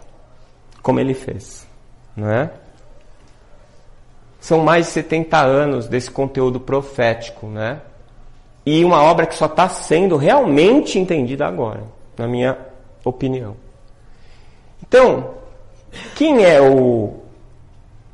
como ele fez, não é? São mais de 70 anos desse conteúdo profético, né? E uma obra que só está sendo realmente entendida agora, na minha opinião. Então, quem é o,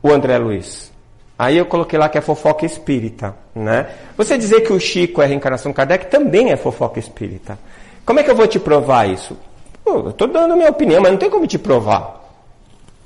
o André Luiz? Aí eu coloquei lá que é fofoca espírita, né? Você dizer que o Chico é reencarnação Kardec também é fofoca espírita. Como é que eu vou te provar isso? Pô, eu estou dando a minha opinião, mas não tem como te provar.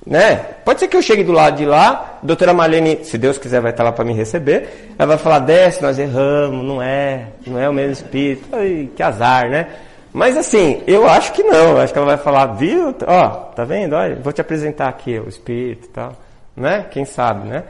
Né? Pode ser que eu chegue do lado de lá, a doutora Marlene, se Deus quiser, vai estar lá para me receber. Ela vai falar, desce, nós erramos, não é, não é o mesmo espírito. Ai, que azar, né? Mas assim, eu acho que não. Eu acho que ela vai falar, viu? Ó, tá vendo? Olha, vou te apresentar aqui o espírito e tal. Né? Quem sabe, né?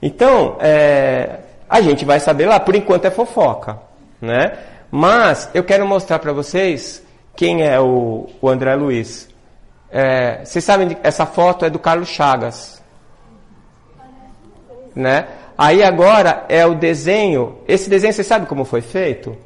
Então, é, a gente vai saber lá. Por enquanto é fofoca, né? Mas eu quero mostrar para vocês quem é o, o André Luiz. É, vocês sabem, essa foto é do Carlos Chagas. Né? Aí agora é o desenho. Esse desenho, você sabe como foi feito?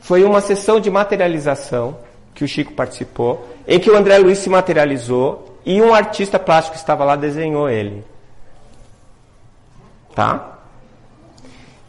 Foi uma sessão de materialização que o Chico participou, em que o André Luiz se materializou e um artista plástico que estava lá desenhou ele. Tá?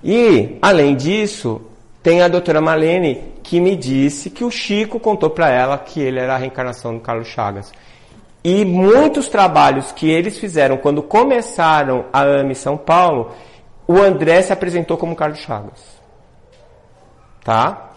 E, além disso, tem a doutora Malene que me disse que o Chico contou para ela que ele era a reencarnação do Carlos Chagas. E muitos trabalhos que eles fizeram quando começaram a AME São Paulo, o André se apresentou como Carlos Chagas. Tá?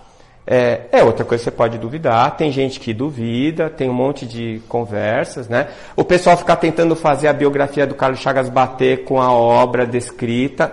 É, é, outra coisa que você pode duvidar. Tem gente que duvida, tem um monte de conversas, né? O pessoal fica tentando fazer a biografia do Carlos Chagas bater com a obra descrita.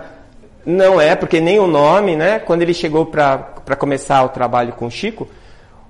Não é, porque nem o nome, né? Quando ele chegou para começar o trabalho com o Chico,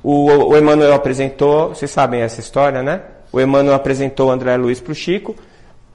o, o Emmanuel apresentou, vocês sabem essa história, né? O Emmanuel apresentou o André Luiz para o Chico,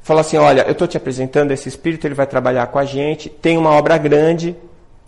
falou assim: Olha, eu estou te apresentando esse espírito, ele vai trabalhar com a gente, tem uma obra grande,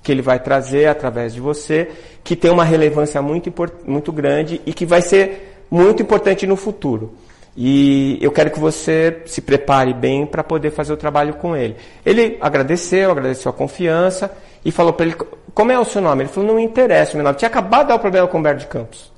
que ele vai trazer através de você, que tem uma relevância muito, muito grande e que vai ser muito importante no futuro. E eu quero que você se prepare bem para poder fazer o trabalho com ele. Ele agradeceu, agradeceu a confiança e falou para ele: Como é o seu nome? Ele falou: Não interessa, meu nome. Tinha acabado de dar o problema com o Humberto de Campos.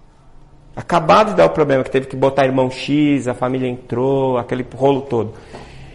Acabado de dar o problema, que teve que botar irmão X, a família entrou, aquele rolo todo.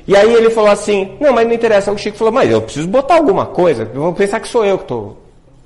E aí ele falou assim, não, mas não interessa. O Chico falou, mas eu preciso botar alguma coisa. Vão pensar que sou eu que estou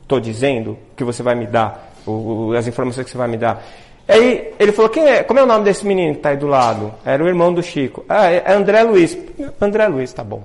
tô, tô dizendo que você vai me dar, o, as informações que você vai me dar. Aí ele falou, quem é, como é o nome desse menino que está aí do lado? Era o irmão do Chico. Ah, é André Luiz. André Luiz, tá bom.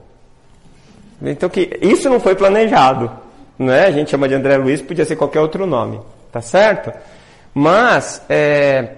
Então que isso não foi planejado. Né? A gente chama de André Luiz, podia ser qualquer outro nome. Tá certo? Mas é,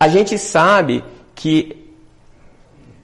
a gente sabe que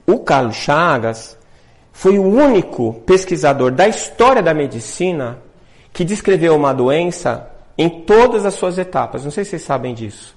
o Carlos Chagas foi o único pesquisador da história da medicina que descreveu uma doença em todas as suas etapas. Não sei se vocês sabem disso.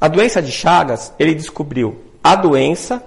A doença de Chagas, ele descobriu a doença,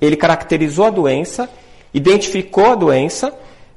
ele caracterizou a doença, identificou a doença,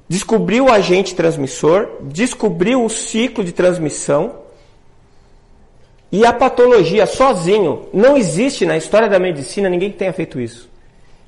descobriu o agente transmissor, descobriu o ciclo de transmissão e a patologia sozinho. Não existe na história da medicina ninguém que tenha feito isso.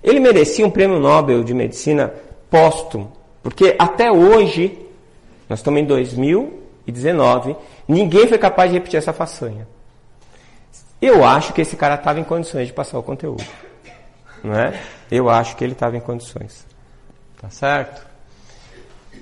Ele merecia um prêmio Nobel de Medicina póstumo, porque até hoje, nós estamos em 2019, ninguém foi capaz de repetir essa façanha. Eu acho que esse cara estava em condições de passar o conteúdo. Não é? Eu acho que ele estava em condições. Tá certo?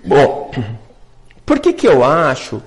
Bom, por que, que eu acho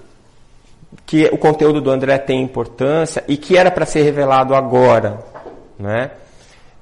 que o conteúdo do André tem importância e que era para ser revelado agora? Né?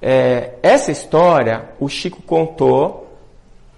É, essa história o Chico contou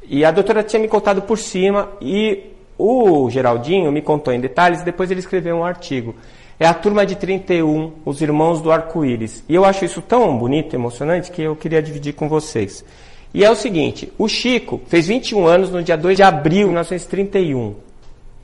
e a doutora tinha me contado por cima e o Geraldinho me contou em detalhes, depois ele escreveu um artigo. É a turma de 31, os irmãos do arco-íris. E eu acho isso tão bonito, emocionante, que eu queria dividir com vocês. E é o seguinte, o Chico fez 21 anos no dia 2 de abril de 1931.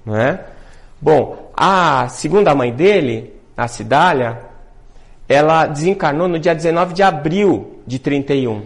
Não é? Bom, a segunda mãe dele, a Cidália, ela desencarnou no dia 19 de abril de 31.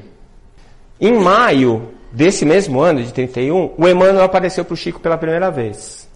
Em maio desse mesmo ano, de 31, o Emmanuel apareceu para o Chico pela primeira vez.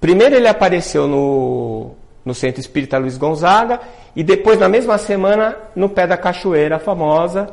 Primeiro ele apareceu no, no Centro Espírita Luiz Gonzaga e depois, na mesma semana, no pé da cachoeira famosa,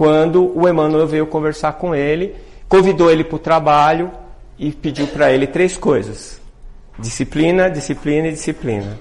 quando o Emmanuel veio conversar com ele, convidou ele para o trabalho e pediu para ele três coisas: disciplina, disciplina e disciplina.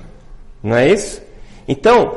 Não é isso? Então,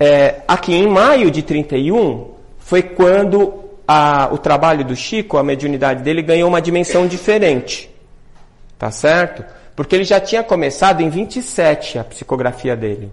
é, aqui em maio de 31 foi quando a, o trabalho do Chico, a mediunidade dele, ganhou uma dimensão diferente. Tá certo? Porque ele já tinha começado em 27 a psicografia dele.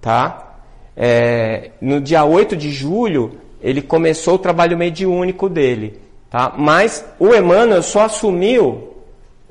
Tá? É, no dia 8 de julho, ele começou o trabalho mediúnico dele. Tá? Mas o Emmanuel só assumiu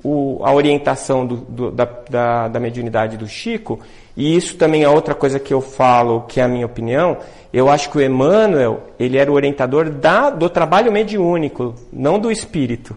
o, a orientação do, do, da, da, da, mediunidade do Chico, e isso também é outra coisa que eu falo, que é a minha opinião, eu acho que o Emmanuel, ele era o orientador da, do trabalho mediúnico, não do espírito.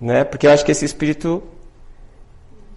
Né? Porque eu acho que esse espírito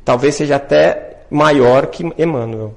talvez seja até maior que Emmanuel.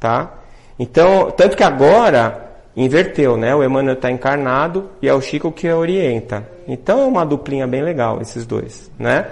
Tá? Então, tanto que agora inverteu, né? O Emmanuel está encarnado e é o Chico que orienta. Então é uma duplinha bem legal esses dois, né?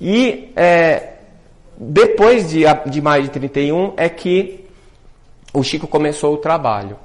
E é, depois de, de maio de 31 é que o Chico começou o trabalho,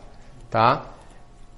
tá?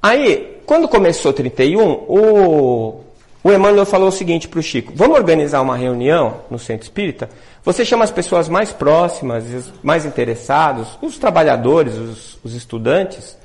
Aí, quando começou 31, o, o Emmanuel falou o seguinte para o Chico: vamos organizar uma reunião no Centro Espírita? Você chama as pessoas mais próximas, mais interessados, os trabalhadores, os, os estudantes,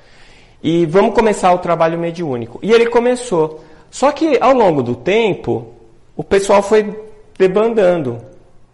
e vamos começar o trabalho mediúnico. E ele começou. Só que ao longo do tempo, o pessoal foi debandando.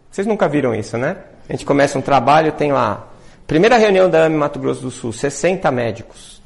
Vocês nunca viram isso, né? A gente começa um trabalho, tem lá, primeira reunião da AME Mato Grosso do Sul, 60 médicos.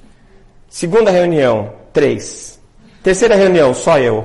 Segunda reunião, três. Terceira reunião, só eu.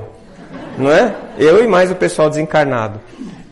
Não é? Eu e mais o pessoal desencarnado.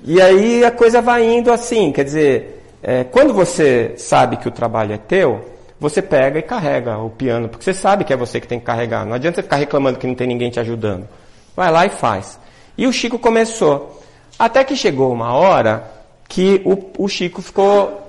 E aí a coisa vai indo assim, quer dizer, é, quando você sabe que o trabalho é teu, você pega e carrega o piano, porque você sabe que é você que tem que carregar. Não adianta você ficar reclamando que não tem ninguém te ajudando. Vai lá e faz. E o Chico começou. Até que chegou uma hora que o, o Chico ficou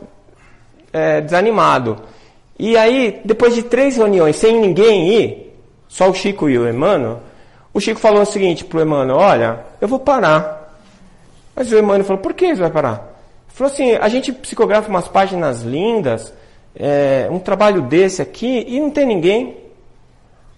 é, desanimado. E aí, depois de três reuniões sem ninguém ir, só o Chico e o Emmanuel, o Chico falou o seguinte para o Emmanuel, olha, eu vou parar. Mas o Emmanuel falou, por que você vai parar? Ele falou assim, a gente psicografa umas páginas lindas, é, um trabalho desse aqui, e não tem ninguém.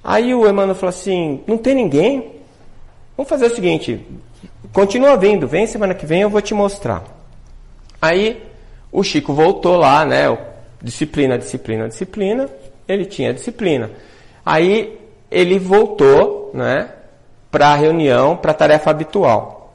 Aí o Emmanuel falou assim, não tem ninguém? Vamos fazer o seguinte, continua vindo, vem semana que vem eu vou te mostrar. Aí o Chico voltou lá, né? Disciplina, disciplina, disciplina. Ele tinha disciplina. Aí ele voltou, né? Para a reunião, para a tarefa habitual.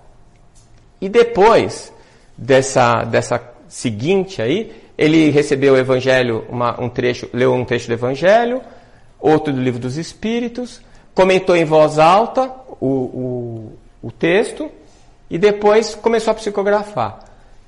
E depois dessa, dessa seguinte aí, ele recebeu o Evangelho, uma, um trecho, leu um trecho do Evangelho, outro do Livro dos Espíritos, comentou em voz alta o, o, o texto e depois começou a psicografar.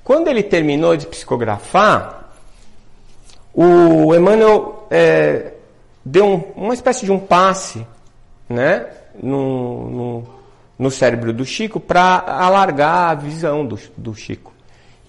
Quando ele terminou de psicografar, o Emmanuel é, deu um, uma espécie de um passe né, no, no, no cérebro do Chico para alargar a visão do, do Chico.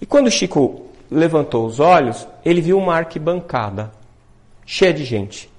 E quando o Chico levantou os olhos, ele viu uma arquibancada cheia de gente.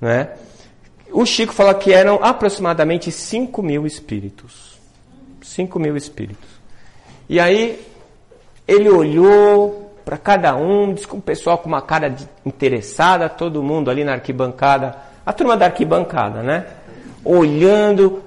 Né? O Chico fala que eram aproximadamente 5 mil espíritos. 5 mil espíritos. E aí ele olhou para cada um, disse com o pessoal com uma cara de, interessada, todo mundo ali na arquibancada, a turma da arquibancada, né? Olhando,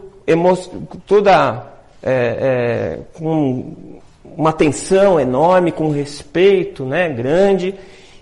toda é, é, com uma atenção enorme, com respeito né, grande.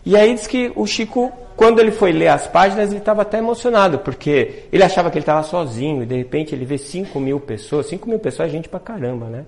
E aí diz que o Chico, quando ele foi ler as páginas, ele estava até emocionado, porque ele achava que ele estava sozinho, e de repente ele vê 5 mil pessoas. 5 mil pessoas é gente pra caramba, né?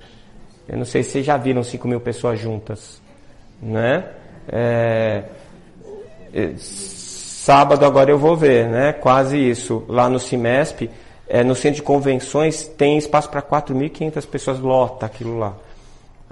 Eu não sei se vocês já viram 5 mil pessoas juntas. Né? É, é, sábado agora eu vou ver, né? Quase isso. Lá no Cimesp, é, no centro de convenções, tem espaço para 4.500 pessoas, lota aquilo lá.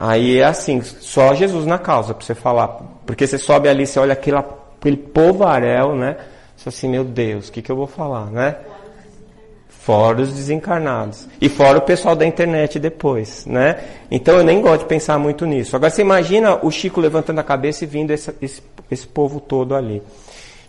Aí é assim, só Jesus na causa para você falar. Porque você sobe ali, você olha aquele, aquele povarel, né? Você assim, meu Deus, o que, que eu vou falar, né? Fora os desencarnados. E fora o pessoal da internet depois, né? Então eu nem gosto de pensar muito nisso. Agora você imagina o Chico levantando a cabeça e vindo esse, esse, esse povo todo ali.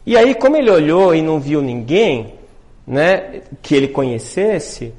E aí, como ele olhou e não viu ninguém, né, que ele conhecesse,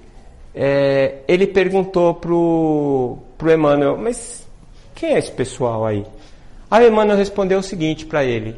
é, ele perguntou pro, pro Emmanuel, mas quem é esse pessoal aí? Aí Emmanuel respondeu o seguinte para ele: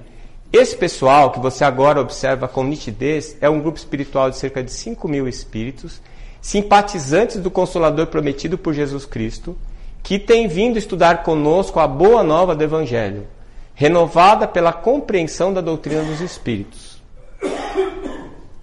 esse pessoal que você agora observa com nitidez é um grupo espiritual de cerca de 5 mil espíritos, simpatizantes do Consolador prometido por Jesus Cristo, que tem vindo estudar conosco a boa nova do Evangelho, renovada pela compreensão da doutrina dos espíritos.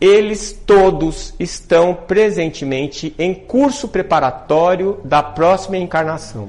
Eles todos estão presentemente em curso preparatório da próxima encarnação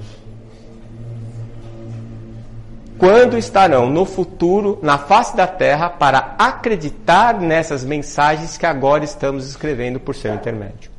quando estarão no futuro na face da terra para acreditar nessas mensagens que agora estamos escrevendo por seu intermédio.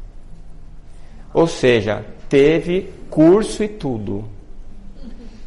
Ou seja, teve curso e tudo,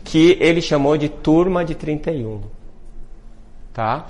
que ele chamou de turma de 31. Tá?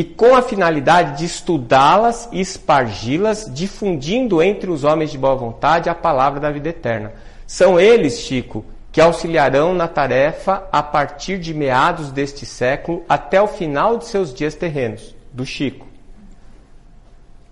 E com a finalidade de estudá-las e espargi-las, difundindo entre os homens de boa vontade a palavra da vida eterna. São eles, Chico, que auxiliarão na tarefa a partir de meados deste século até o final de seus dias terrenos, do Chico.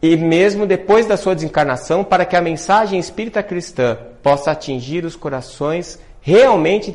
E mesmo depois da sua desencarnação, para que a mensagem espírita cristã possa atingir os corações realmente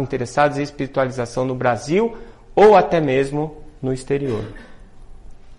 interessados em espiritualização no Brasil ou até mesmo no exterior.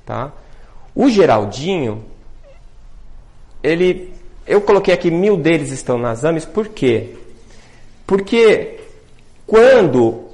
Tá? O Geraldinho, ele, eu coloquei aqui mil deles estão nas AMES, por quê? Porque quando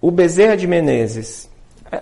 o Bezerra de Menezes,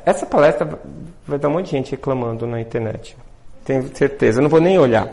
essa palestra vai dar um monte de gente reclamando na internet, tenho certeza, não vou nem olhar.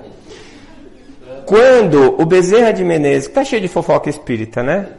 Quando o Bezerra de Menezes, está cheio de fofoca espírita, né?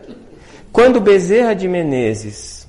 Quando o Bezerra de Menezes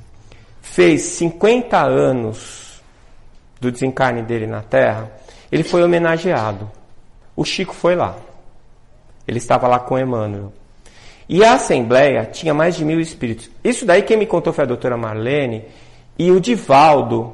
fez 50 anos do desencarne dele na Terra, ele foi homenageado. O Chico foi lá. Ele estava lá com Emmanuel. E a Assembleia tinha mais de mil espíritos. Isso daí quem me contou foi a doutora Marlene. E o Divaldo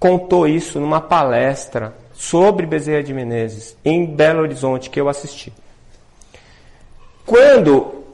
contou isso numa palestra sobre Bezerra de Menezes, em Belo Horizonte, que eu assisti. Quando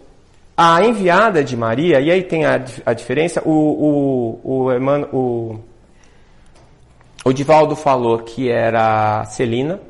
a enviada de Maria, e aí tem a, a diferença, o, o, o, Emmanuel, o, o Divaldo falou que era Celina,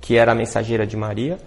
que era a mensageira de Maria,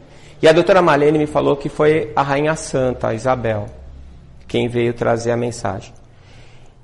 e a doutora Marlene me falou que foi a Rainha Santa, a Isabel, quem veio trazer a mensagem.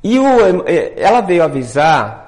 E o, ela veio avisar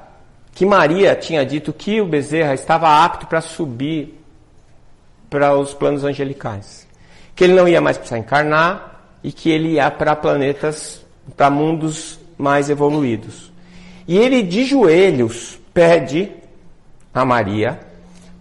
que Maria tinha dito que o Bezerra estava apto para subir para os planos angelicais. Que ele não ia mais precisar encarnar e que ele ia para planetas, para mundos mais evoluídos. E ele, de joelhos, pede a Maria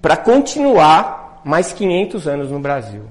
para continuar mais 500 anos no Brasil.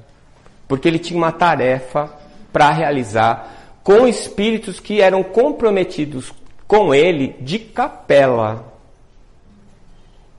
Porque ele tinha uma tarefa para realizar com espíritos que eram comprometidos com ele de capela.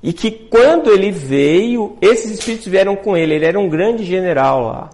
E que quando ele veio, esses espíritos vieram com ele. Ele era um grande general lá.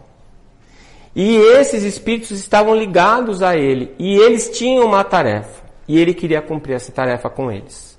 E esses espíritos estavam ligados a ele. E eles tinham uma tarefa. E ele queria cumprir essa tarefa com eles.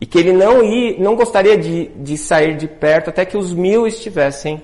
E que ele não, ia, não gostaria de, de sair de perto até que os mil estivessem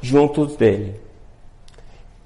juntos dele.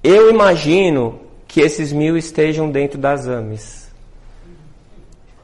Eu imagino que esses mil estejam dentro das AMES.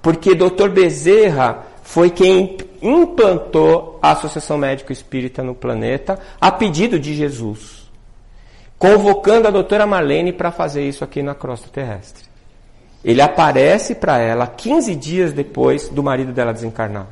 Porque Dr. Bezerra foi quem implantou a Associação Médico Espírita no planeta a pedido de Jesus, convocando a doutora Marlene para fazer isso aqui na crosta terrestre. Ele aparece para ela 15 dias depois do marido dela desencarnar.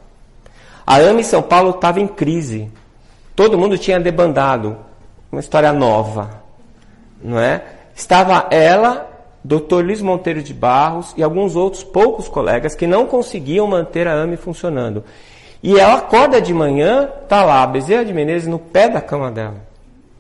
A AME São Paulo estava em crise. Todo mundo tinha debandado. Uma história nova. Não é? Estava ela Dr. Luiz Monteiro de Barros e alguns outros poucos colegas que não conseguiam manter a AME funcionando. E ela acorda de manhã, tá lá, a Bezerra de Menezes no pé da cama dela,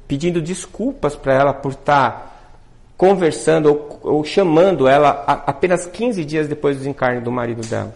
pedindo desculpas para ela por estar tá conversando ou, ou, chamando ela a, apenas 15 dias depois do desencarne do marido dela.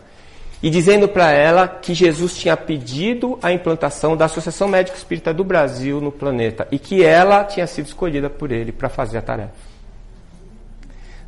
E dizendo para ela que Jesus tinha pedido a implantação da Associação Médica Espírita do Brasil no planeta e que ela tinha sido escolhida por ele para fazer a tarefa.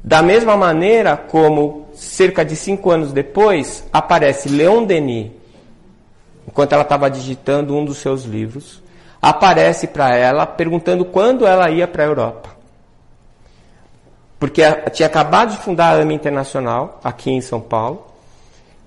Da mesma maneira como, cerca de cinco anos depois, aparece Leon Denis, enquanto ela estava digitando um dos seus livros, aparece para ela perguntando quando ela ia para a Europa. Porque tinha acabado de fundar a AMA Internacional, aqui em São Paulo,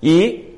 e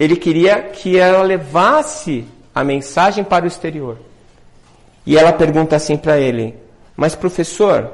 ele queria que ela levasse a mensagem para o exterior. E ela pergunta assim para ele: Mas professor,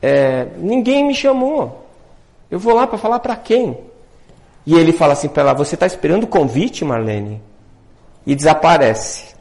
é, ninguém me chamou. Eu vou lá para falar para quem? E ele fala assim para ela: Você está esperando o convite, Marlene? E desaparece.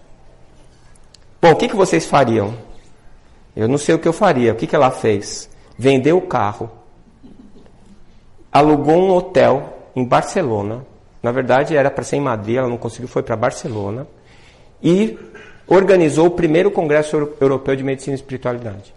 Bom, o que, que vocês fariam? Eu não sei o que eu faria. O que, que ela fez? Vendeu o carro, alugou um hotel em Barcelona. Na verdade, era para ser em Madrid, ela não conseguiu, foi para Barcelona. E organizou o primeiro Congresso Europeu de Medicina e Espiritualidade.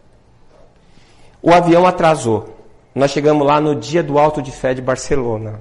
O avião atrasou. Nós chegamos lá no dia do Alto de Fé de Barcelona.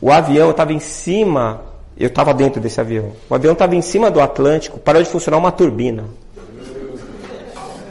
O avião estava em cima, eu estava dentro desse avião. O avião estava em cima do Atlântico, parou de funcionar uma turbina.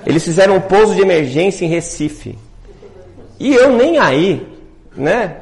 Eles fizeram um pouso de emergência em Recife. E eu nem aí, né?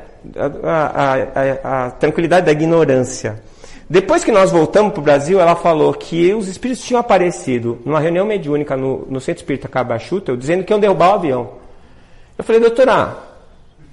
A, a, a, a tranquilidade da ignorância. Depois que nós voltamos para o Brasil, ela falou que os espíritos tinham aparecido numa reunião mediúnica no, no Centro Espírita Cabachuta, dizendo que iam derrubar o avião. Eu falei, doutora,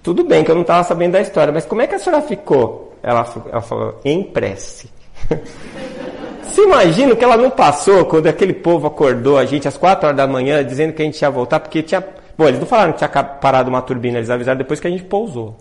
tudo bem que eu não estava sabendo da história, mas como é que a senhora ficou? Ela, ela falou, em prece. Se imagina o que ela não passou quando aquele povo acordou a gente às quatro horas da manhã dizendo que a gente ia voltar, porque tinha. Bom, eles não falaram que tinha parado uma turbina, eles avisaram depois que a gente pousou.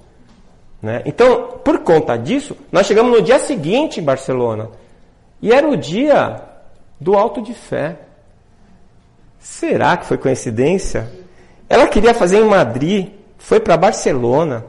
Né? Então, por conta disso, nós chegamos no dia seguinte em Barcelona. E era o dia do alto de fé. Será que foi coincidência? Ela queria fazer em Madrid, foi para Barcelona.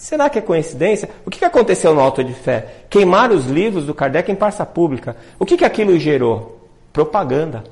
Será que é coincidência? O que aconteceu no alto de fé? Queimaram os livros do Kardec em praça pública. O que aquilo gerou? Propaganda.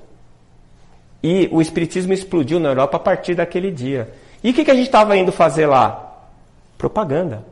E o Espiritismo explodiu na Europa a partir daquele dia. E o que a gente estava indo fazer lá? propaganda.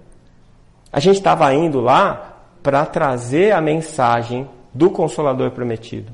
A gente estava indo lá para trazer a mensagem do Consolador prometido,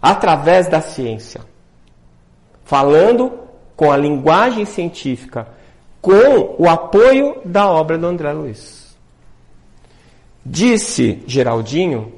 através da ciência, falando com a linguagem científica, com o apoio da obra do André Luiz. Disse Geraldinho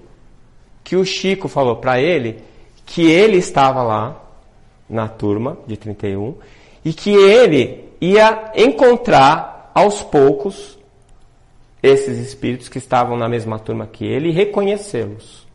que o Chico falou para ele que ele estava lá na turma de 31 e que ele ia encontrar aos poucos esses espíritos que estavam na mesma turma que ele e reconhecê-los.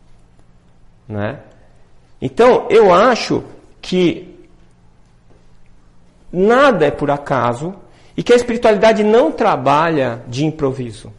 Né? Então, eu acho que nada é por acaso e que a espiritualidade não trabalha de improviso.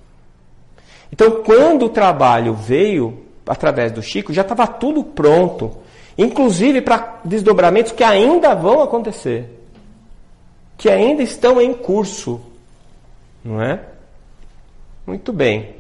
Então, quando o trabalho veio através do Chico, já estava tudo pronto, inclusive para desdobramentos que ainda vão acontecer, que ainda estão em curso, não é? Muito bem.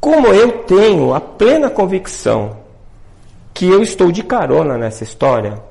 Como eu tenho a plena convicção que eu estou de carona nessa história,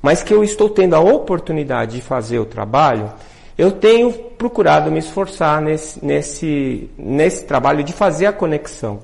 mas que eu estou tendo a oportunidade de fazer o trabalho, eu tenho procurado me esforçar nesse, nesse, nesse trabalho de fazer a conexão.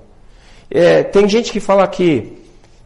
É, tem gente que fala que,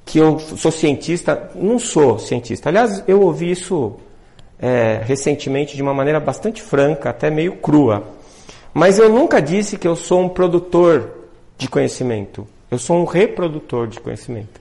que eu sou cientista, não sou cientista. Aliás, eu ouvi isso é, recentemente de uma maneira bastante franca, até meio crua. Mas eu nunca disse que eu sou um produtor de conhecimento. Eu sou um reprodutor de conhecimento.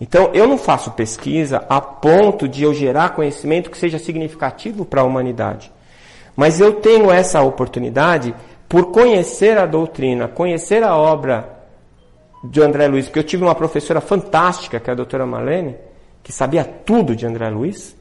Então, eu não faço pesquisa a ponto de eu gerar conhecimento que seja significativo para a humanidade. Mas eu tenho essa oportunidade por conhecer a doutrina, conhecer a obra de André Luiz, porque eu tive uma professora fantástica, que é a doutora Marlene, que sabia tudo de André Luiz,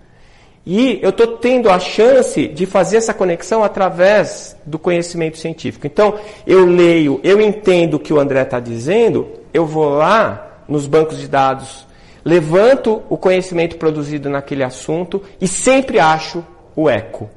e eu estou tendo a chance de fazer essa conexão através do conhecimento científico. Então, eu leio, eu entendo o que o André está dizendo, eu vou lá nos bancos de dados levanto o conhecimento produzido naquele assunto e sempre acho o eco.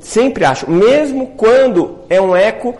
Sempre acho, mesmo quando é um eco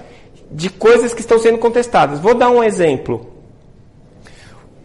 de coisas que estão sendo contestadas. Vou dar um exemplo.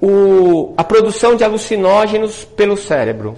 O, a produção de alucinógenos pelo cérebro.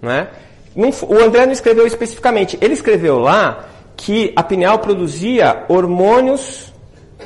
Né? o André não escreveu especificamente. Ele escreveu lá que a pineal produzia hormônios,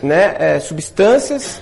né, é, substâncias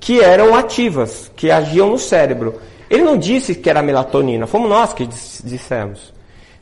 que eram ativas, que agiam no cérebro. Ele não disse que era melatonina, fomos nós que dissemos.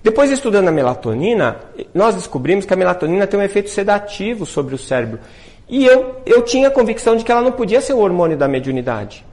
Depois, estudando a melatonina, nós descobrimos que a melatonina tem um efeito sedativo sobre o cérebro. E eu, eu tinha a convicção de que ela não podia ser o hormônio da mediunidade.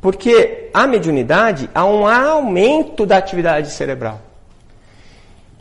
Porque a mediunidade há um aumento da atividade cerebral.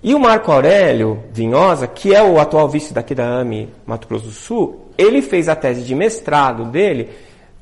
E o Marco Aurélio Vinhosa, que é o atual vice daqui da AME Mato Grosso do Sul, ele fez a tese de mestrado dele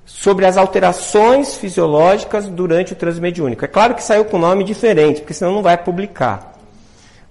sobre as alterações fisiológicas durante o transmediúnico. É claro que saiu com nome diferente, porque senão não vai publicar.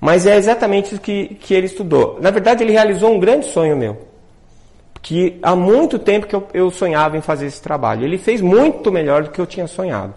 Mas é exatamente isso que, que ele estudou. Na verdade, ele realizou um grande sonho meu. Que há muito tempo que eu, eu sonhava em fazer esse trabalho. Ele fez muito melhor do que eu tinha sonhado.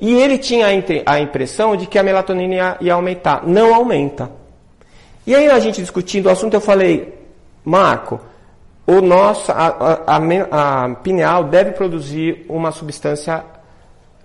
E ele tinha a impressão de que a melatonina ia, ia aumentar. Não aumenta. E aí a gente discutindo o assunto, eu falei, Marco, o nosso, a, a, a, pineal deve produzir uma substância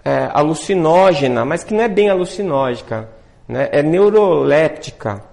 é, alucinógena, mas que não é bem alucinógica, né? é neuroléptica.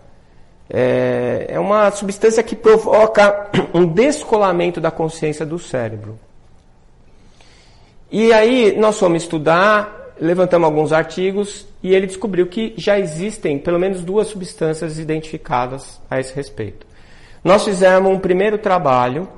É, é uma substância que provoca um descolamento da consciência do cérebro. E aí nós fomos estudar, levantamos alguns artigos e ele descobriu que já existem pelo menos duas substâncias identificadas a esse respeito. Nós fizemos um primeiro trabalho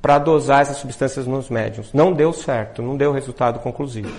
para dosar essas substâncias nos médiums. Não deu certo, não deu resultado conclusivo.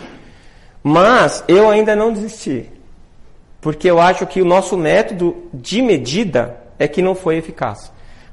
Mas eu ainda não desisti. Porque eu acho que o nosso método de medida é que não foi eficaz.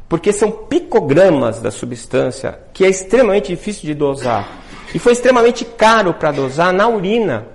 Porque são picogramas da substância que é extremamente difícil de dosar. E foi extremamente caro para dosar na urina.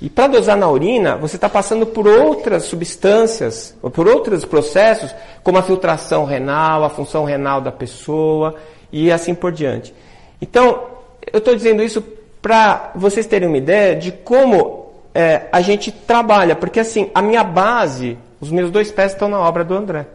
E para dosar na urina, você está passando por outras substâncias, ou por outros processos, como a filtração renal, a função renal da pessoa e assim por diante. Então, eu estou dizendo isso para vocês terem uma ideia de como é, a gente trabalha, porque assim, a minha base, os meus dois pés estão na obra do André.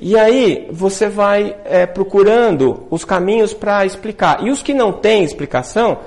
E aí você vai é, procurando os caminhos para explicar. E os que não têm explicação,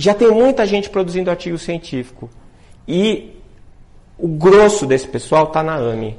já tem muita gente produzindo artigo científico. E o grosso desse pessoal está na AME,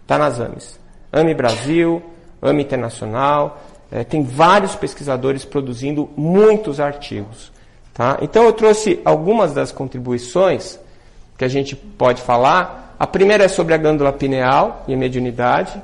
está nas AMES. AME Brasil, AME Internacional, é, tem vários pesquisadores produzindo muitos artigos. Tá? Então eu trouxe algumas das contribuições que a gente pode falar. A primeira é sobre a glândula pineal e a mediunidade.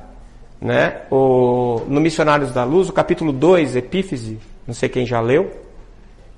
Né? O, no Missionários da Luz, o capítulo 2, Epífise, não sei quem já leu,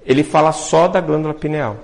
ele fala só da glândula pineal.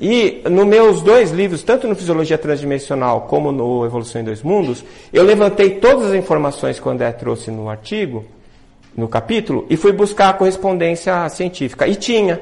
E nos meus dois livros, tanto no Fisiologia Transdimensional como no Evolução em Dois Mundos, eu levantei todas as informações que o André trouxe no artigo, no capítulo, e fui buscar a correspondência científica. E tinha.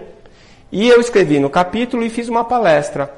E eu escrevi no capítulo e fiz uma palestra.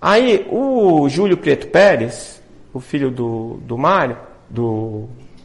Aí o Júlio Preto Pérez, o filho do, do Mário, do,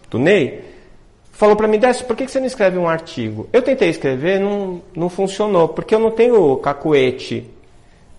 do Ney, falou para mim, Décio, por que você não escreve um artigo? Eu tentei escrever, não, não funcionou, porque eu não tenho cacuete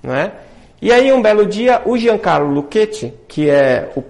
não é? E aí, um belo dia, o Giancarlo Lucchetti, que é o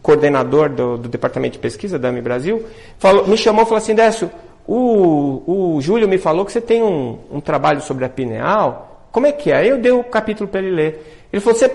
coordenador do, do departamento de pesquisa da AMI Brasil, falou, me chamou e falou assim, Décio, o, o Júlio me falou que você tem um, um trabalho sobre a pineal, como é que é? Aí eu dei o capítulo para ele ler. Ele falou, você,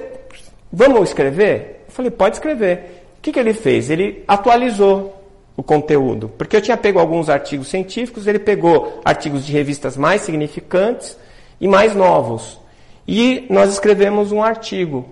vamos escrever? Eu falei, pode escrever. O que, que ele fez? Ele atualizou o conteúdo, porque eu tinha pego alguns artigos científicos, ele pegou artigos de revistas mais significantes e mais novos. E nós escrevemos um artigo.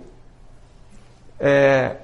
É,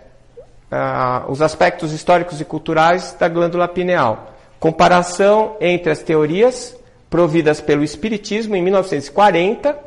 os aspectos históricos e culturais da glândula pineal. Comparação entre as teorias providas pelo Espiritismo em 1940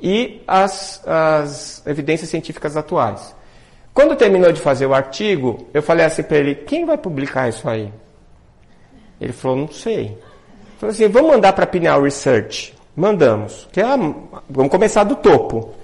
e as, as evidências científicas atuais. Quando terminou de fazer o artigo, eu falei assim para ele: quem vai publicar isso aí? Ele falou: não sei. Falei assim: vamos mandar para a Pineal Research. Mandamos. Que é a, vamos começar do topo.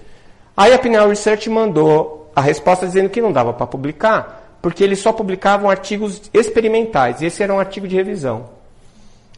Aí a Pineal Research mandou a resposta dizendo que não dava para publicar, porque eles só publicavam artigos experimentais. E esse era um artigo de revisão.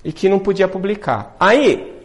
E que não podia publicar. Aí,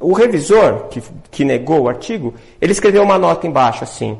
o revisor, que, que negou o artigo, ele escreveu uma nota embaixo assim.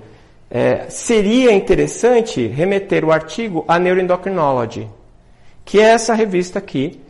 É, seria interessante remeter o artigo à Neuroendocrinology, que é essa revista aqui,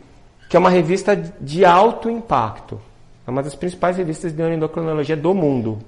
que é uma revista de alto impacto. É uma das principais revistas de neuroendocrinologia do mundo.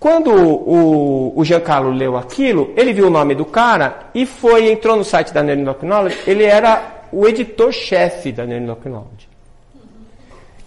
Quando o, o Giancarlo leu aquilo, ele viu o nome do cara e foi, entrou no site da Neuroendocrinology, ele era o editor-chefe da Neuroendocrinology.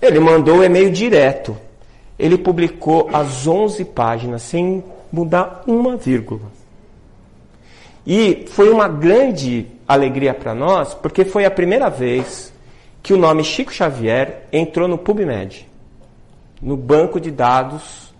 Ele mandou o e-mail direto. Ele publicou as 11 páginas sem mudar uma vírgula. E foi uma grande alegria para nós, porque foi a primeira vez que o nome Chico Xavier entrou no PubMed, no banco de dados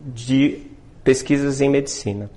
de pesquisas em medicina.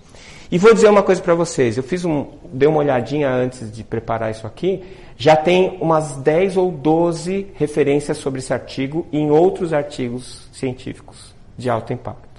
E vou dizer uma coisa para vocês, eu fiz um, dei uma olhadinha antes de preparar isso aqui, já tem umas 10 ou 12 referências sobre esse artigo em outros artigos científicos de alto impacto.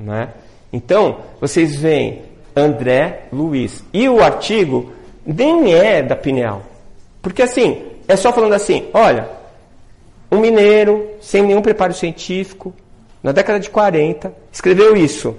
Né? Então, vocês veem André Luiz. E o artigo nem é da Pineal. Porque assim, é só falando assim, olha, um mineiro, sem nenhum preparo científico, na década de 40, escreveu isso.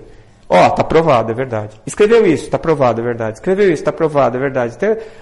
Ó, oh, tá provado, é verdade. Escreveu isso, tá provado, é verdade. Escreveu isso, tá provado, é verdade.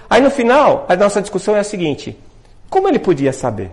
Aí no final, a nossa discussão é a seguinte: como ele podia saber?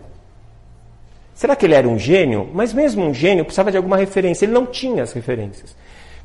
Será que ele era um gênio? Mas mesmo um gênio precisava de alguma referência. Ele não tinha as referências.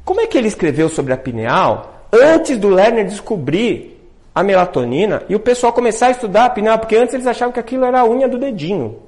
Como é que ele escreveu sobre a pineal antes do Lerner descobrir a melatonina e o pessoal começar a estudar a pineal, porque antes eles achavam que aquilo era a unha do dedinho.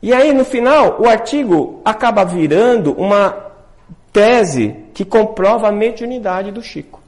E aí, no final, o artigo acaba virando uma tese que comprova a mediunidade do Chico.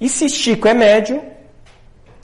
E se Chico é médium,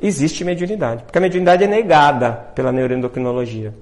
existe mediunidade, porque a mediunidade é negada pela neuroendocrinologia.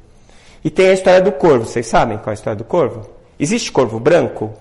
E tem a história do corvo. Vocês sabem qual é a história do corvo? Existe corvo branco?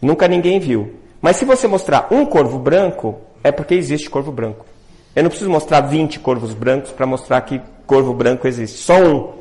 Nunca ninguém viu. Mas se você mostrar um corvo branco, é porque existe corvo branco. Eu não preciso mostrar 20 corvos brancos para mostrar que corvo branco existe. Só um.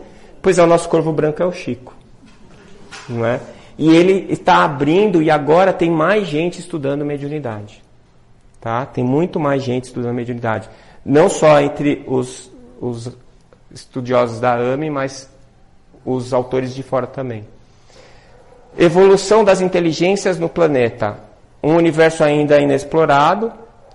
Pois é, o nosso corvo branco é o Chico. Não é? E ele está abrindo e agora tem mais gente estudando mediunidade. Tá? Tem muito mais gente estudando mediunidade. Não só entre os, os estudiosos da AME, mas os autores de fora também. Evolução das inteligências no planeta. Um universo ainda inexplorado,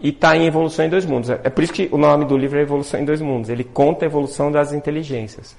e está em evolução em dois mundos. É por isso que o nome do livro é Evolução em Dois Mundos. Ele conta a evolução das inteligências.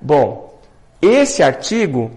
Bom, esse artigo,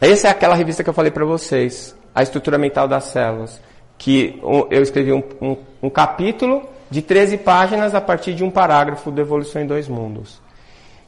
essa é aquela revista que eu falei para vocês, A Estrutura Mental das Células. que eu escrevi um, um, um capítulo de 13 páginas a partir de um parágrafo do Evolução em Dois Mundos.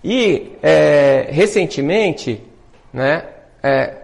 E é, recentemente, né, é,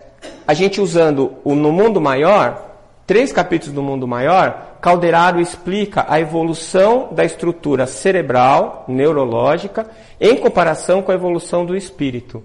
a gente usando o No Mundo Maior, três capítulos do Mundo Maior, Calderaro explica a evolução da estrutura cerebral, neurológica, em comparação com a evolução do espírito.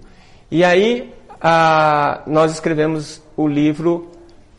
E aí a, nós escrevemos o livro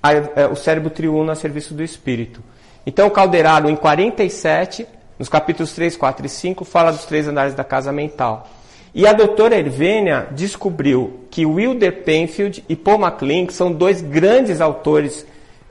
a, a, é, O Cérebro Triuno a Serviço do Espírito. Então Calderaro, em 47, nos capítulos 3, 4 e 5, fala dos três andares da casa mental. E a doutora Ervênia descobriu que Wilder Penfield e Paul MacLean, que são dois grandes autores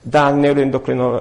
da,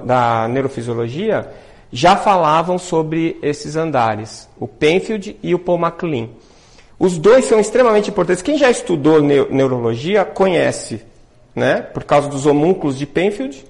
da neurofisiologia, já falavam sobre esses andares, o Penfield e o Paul MacLean. Os dois são extremamente importantes. Quem já estudou neurologia conhece, né? por causa dos homúnculos de Penfield,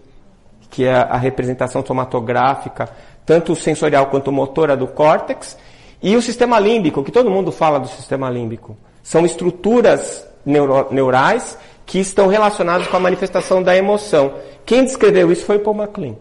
que é a representação somatográfica, tanto sensorial quanto motora do córtex, e o sistema límbico, que todo mundo fala do sistema límbico. São estruturas neuro, neurais que estão relacionadas com a manifestação da emoção. Quem descreveu isso foi Paul MacLean.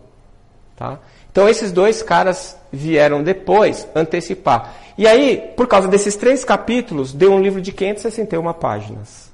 Tá? Então esses dois caras vieram depois antecipar. E aí, por causa desses três capítulos, deu um livro de 561 páginas.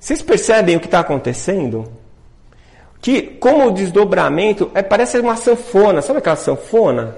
Vocês percebem o que está acontecendo? Que como o desdobramento é, parece uma sanfona. Sabe aquela sanfona?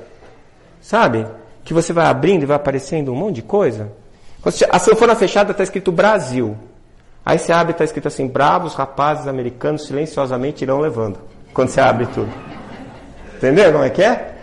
Sabe? Que você vai abrindo e vai aparecendo um monte de coisa. A sanfona fechada está escrito Brasil. Aí você abre está escrito assim: Bravos rapazes americanos silenciosamente irão levando. Quando você abre tudo. Entendeu como é que é?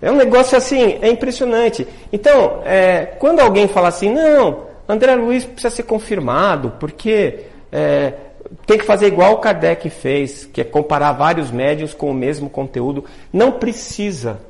É um negócio assim, é impressionante. Então, é, quando alguém fala assim, não, André Luiz precisa ser confirmado, porque é, tem que fazer igual o Kardec fez, que é comparar vários médios com o mesmo conteúdo. Não precisa.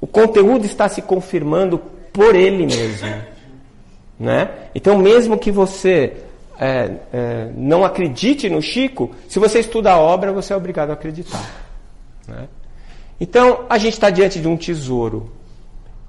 O conteúdo está se confirmando por ele mesmo. Né? Então, mesmo que você é, é, não acredite no Chico, se você estuda a obra, você é obrigado a acreditar. Né? Então, a gente está diante de um tesouro.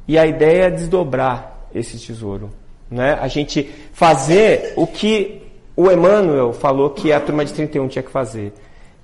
E a ideia é desdobrar esse tesouro. Né? A gente fazer o que o Emmanuel falou que a turma de 31 tinha que fazer.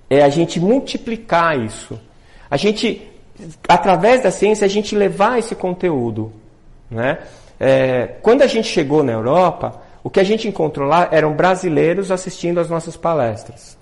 É a gente multiplicar isso. A gente através da ciência, a gente levar esse conteúdo. Né? É, quando a gente chegou na Europa, o que a gente encontrou lá eram brasileiros assistindo às nossas palestras.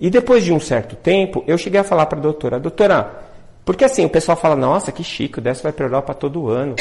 E depois de um certo tempo, eu cheguei a falar para a doutora, doutora, porque assim, o pessoal fala, nossa, que chique, o Décio vai para a Europa todo ano.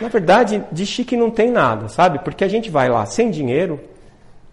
Na verdade, de chique não tem nada, sabe? Porque a gente vai lá sem dinheiro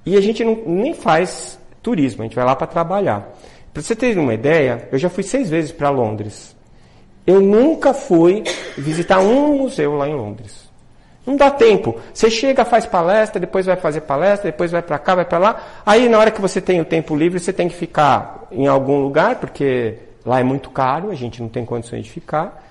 e a gente não, nem faz turismo, a gente vai lá para trabalhar. Para você ter uma ideia, eu já fui seis vezes para Londres. Eu nunca fui visitar um museu lá em Londres. Não dá tempo. Você chega, faz palestra, depois vai fazer palestra, depois vai para cá, vai para lá. Aí na hora que você tem o tempo livre, você tem que ficar em algum lugar, porque lá é muito caro, a gente não tem condições de ficar.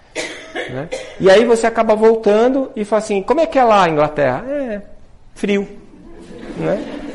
Né? E aí você acaba voltando e fala assim, como é que é lá a Inglaterra? É frio. Né?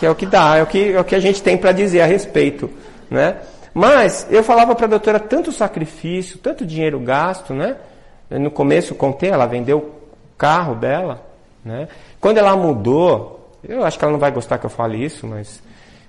Que é o que dá, é o que, é o que a gente tem para dizer a respeito. Né? Mas eu falava para a doutora tanto sacrifício, tanto dinheiro gasto, né? No começo contei, ela vendeu o carro dela, né? Quando ela mudou, eu acho que ela não vai gostar que eu fale isso, mas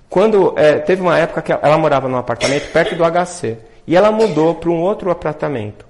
quando é, teve uma época que ela morava num apartamento perto do HC e ela mudou para um outro apartamento.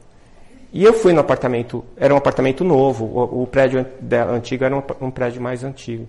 E eu fui no apartamento, era um apartamento novo, o, o prédio dela, antigo era um, um prédio mais antigo.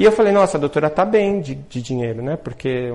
E eu falei, nossa, a doutora está bem de, de, dinheiro, né? Porque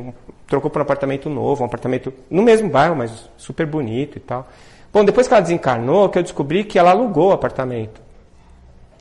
trocou para um apartamento novo, um apartamento no mesmo bairro, mas super bonito e tal. Bom, depois que ela desencarnou, que eu descobri que ela alugou o apartamento.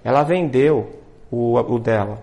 Ela vendeu o, o dela.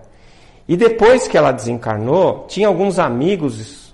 E depois que ela desencarnou, tinha alguns amigos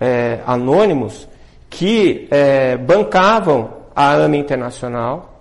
é, anônimos que é, bancavam a AME Internacional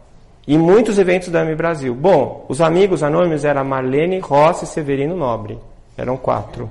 e muitos eventos da AME Brasil. Bom, os amigos anônimos eram Marlene, Rossi e Severino Nobre. Eram quatro.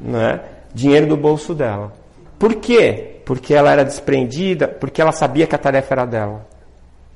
Né? Dinheiro do bolso dela. Por quê? Porque ela era desprendida, porque ela sabia que a tarefa era dela.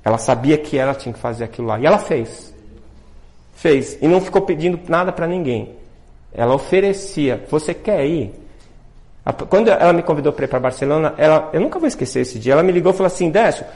Ela sabia que ela tinha que fazer aquilo lá. E ela fez. Fez. E não ficou pedindo nada para ninguém. Ela oferecia. Você quer ir? Quando ela me convidou para ir para Barcelona, ela, eu nunca vou esquecer esse dia. Ela me ligou e falou assim: Décio,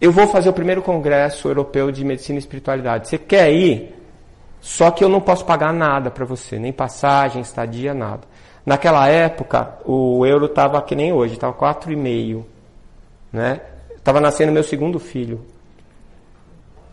eu vou fazer o primeiro congresso europeu de medicina e espiritualidade. Você quer ir? Só que eu não posso pagar nada para você, nem passagem, estadia, nada. Naquela época, o euro estava que nem hoje, estava 4,5. Né? Nascendo meu segundo filho.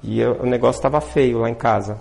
E eu, o negócio estava feio lá em casa.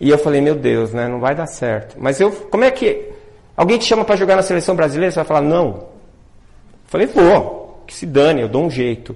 E eu falei, meu Deus, né, não vai dar certo. Mas eu, como é que. Alguém te chama para jogar na seleção brasileira? Você vai falar, não. Eu falei, vou, que se dane, eu dou um jeito.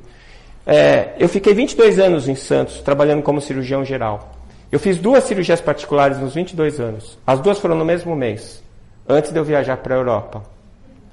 É, eu fiquei 22 anos em Santos, trabalhando como cirurgião geral. Eu fiz duas cirurgias particulares nos 22 anos. As duas foram no mesmo mês antes de eu viajar para a Europa.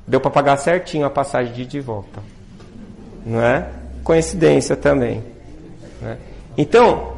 Deu para pagar certinho a passagem de ida e volta. Não é? Coincidência também. Né? Então,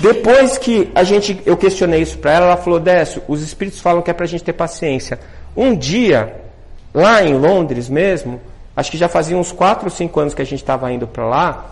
depois que a gente, eu questionei isso para ela, ela falou: Décio, os espíritos falam que é para a gente ter paciência. Um dia, lá em Londres mesmo, acho que já fazia uns 4 ou 5 anos que a gente estava indo para lá,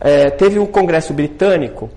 é, teve um congresso britânico.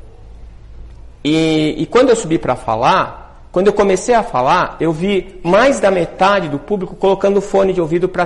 E, e quando eu subi para falar, quando eu comecei a falar, eu vi mais da metade do público colocando fone de ouvido para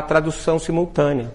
tradução simultânea.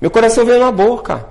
Meu coração veio na boca.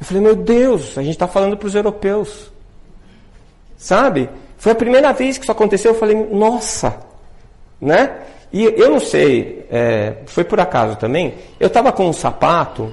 Eu falei, meu Deus, a gente está falando para os europeus. Sabe? Foi a primeira vez que isso aconteceu, eu falei, nossa. Né? E eu não sei, é, foi por acaso também, eu estava com um sapato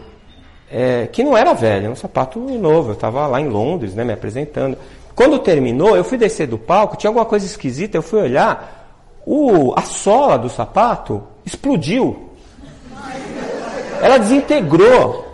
é, que não era velho, um sapato novo. Eu estava lá em Londres, né, me apresentando. Quando terminou, eu fui descer do palco, tinha alguma coisa esquisita, eu fui olhar, o, a sola do sapato explodiu. Ela desintegrou.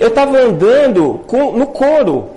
Eu estava andando com, no couro.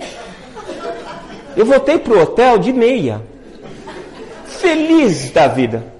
Eu voltei pro hotel de meia. Feliz da vida.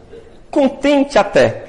Contente até.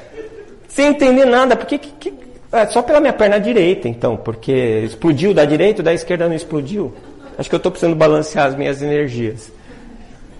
Sem entender nada, porque que, que, é, só pela minha perna direita, então, porque explodiu da direita, da esquerda não explodiu. Acho que eu estou precisando balancear as minhas energias.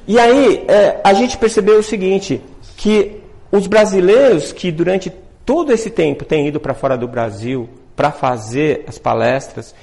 E aí, é, a gente percebeu o seguinte, que os brasileiros que durante todo esse tempo têm ido para fora do Brasil para fazer as palestras,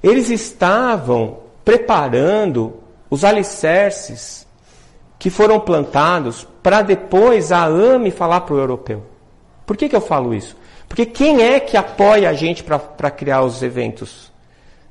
eles estavam preparando os alicerces que foram plantados para depois a AME falar para o europeu. Por que, que eu falo isso? Porque quem é que apoia a gente para criar os eventos?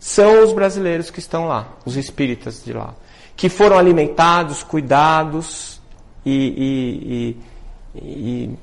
são os brasileiros que estão lá, os espíritas de lá, que foram alimentados, cuidados e, e, e, e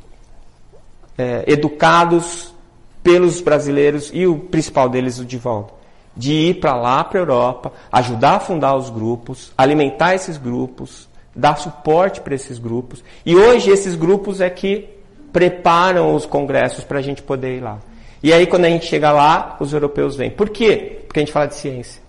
é, educados pelos brasileiros e o principal deles, o Divaldo, de ir para lá, para a Europa, ajudar a fundar os grupos, alimentar esses grupos, dar suporte para esses grupos. E hoje esses grupos é que preparam os congressos para a gente poder ir lá. E aí, quando a gente chega lá, os europeus vêm. Por quê? Porque a gente fala de ciência.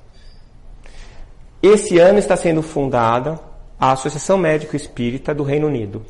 Esse ano está sendo fundada a Associação Médico Espírita do Reino Unido.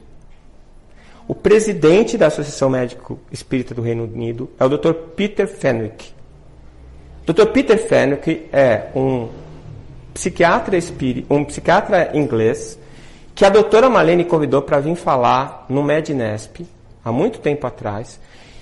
O presidente da Associação Médico Espírita do Reino Unido é o Dr. Peter Fenwick. Dr. Peter Fenwick é um psiquiatra espírita, um psiquiatra inglês que a doutora Malene convidou para vir falar no Mednesp há muito tempo atrás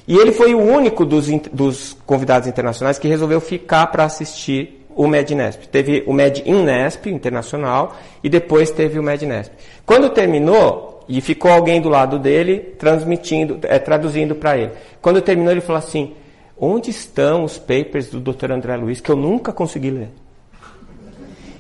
e ele foi o único dos, dos convidados internacionais que resolveu ficar para assistir o MEDNESP. Teve o MED-INESP internacional e depois teve o MEDNESP. Quando terminou, e ficou alguém do lado dele transmitindo, é, traduzindo para ele. Quando terminou, ele falou assim: onde estão os papers do Dr. André Luiz que eu nunca consegui ler?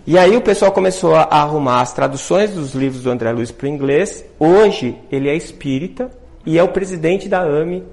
E aí o pessoal começou a arrumar as traduções dos livros do André Luiz para o inglês. Hoje ele é espírita e é o presidente da AME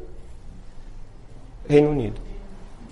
Reino Unido.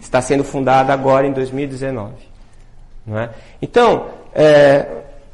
Está sendo fundada agora em 2019. Não é? Então, é,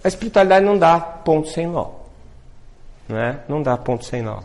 a espiritualidade não dá ponto sem nó. Não, é? não dá ponto sem nó.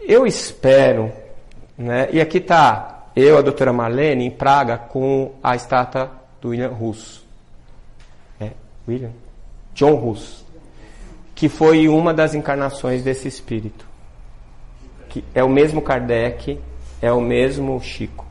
Eu espero, né, e aqui está eu, a doutora Marlene, em Praga, com a estátua do William Russo. William? John Russo. Que foi uma das encarnações desse espírito. Que é o mesmo Kardec é o mesmo Chico.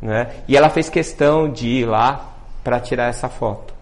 Né? E ela fez questão de ir lá para tirar essa foto.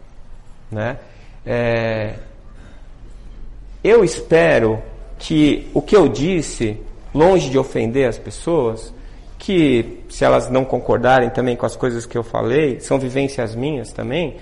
Né? É, eu espero que o que eu disse, longe de ofender as pessoas, que se elas não concordarem também com as coisas que eu falei, são vivências minhas também,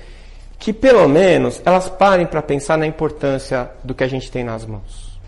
que pelo menos elas parem para pensar na importância do que a gente tem nas mãos.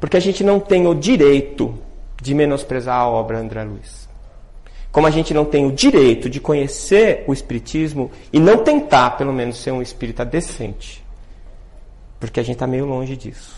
Porque a gente não tem o direito de menosprezar a obra André Luiz. Como a gente não tem o direito de conhecer o Espiritismo e não tentar, pelo menos, ser um espírita decente. Porque a gente está meio longe disso.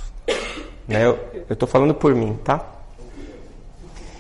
Né? Eu estou falando por mim, tá?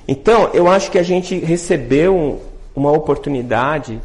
Então, eu acho que a gente recebeu uma oportunidade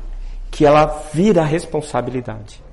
que ela vira responsabilidade.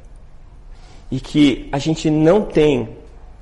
E que a gente não tem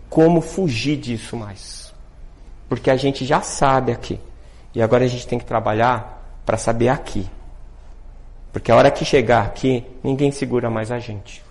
como fugir disso mais. Porque a gente já sabe aqui. E agora a gente tem que trabalhar para saber aqui. Porque a hora que chegar aqui, ninguém segura mais a gente.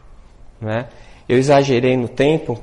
Né? Eu exagerei no tempo,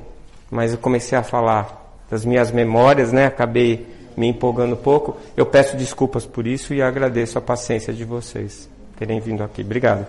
mas eu comecei a falar das minhas memórias, né? acabei me empolgando um pouco. Eu peço desculpas por isso e agradeço a paciência de vocês terem vindo aqui. Obrigado.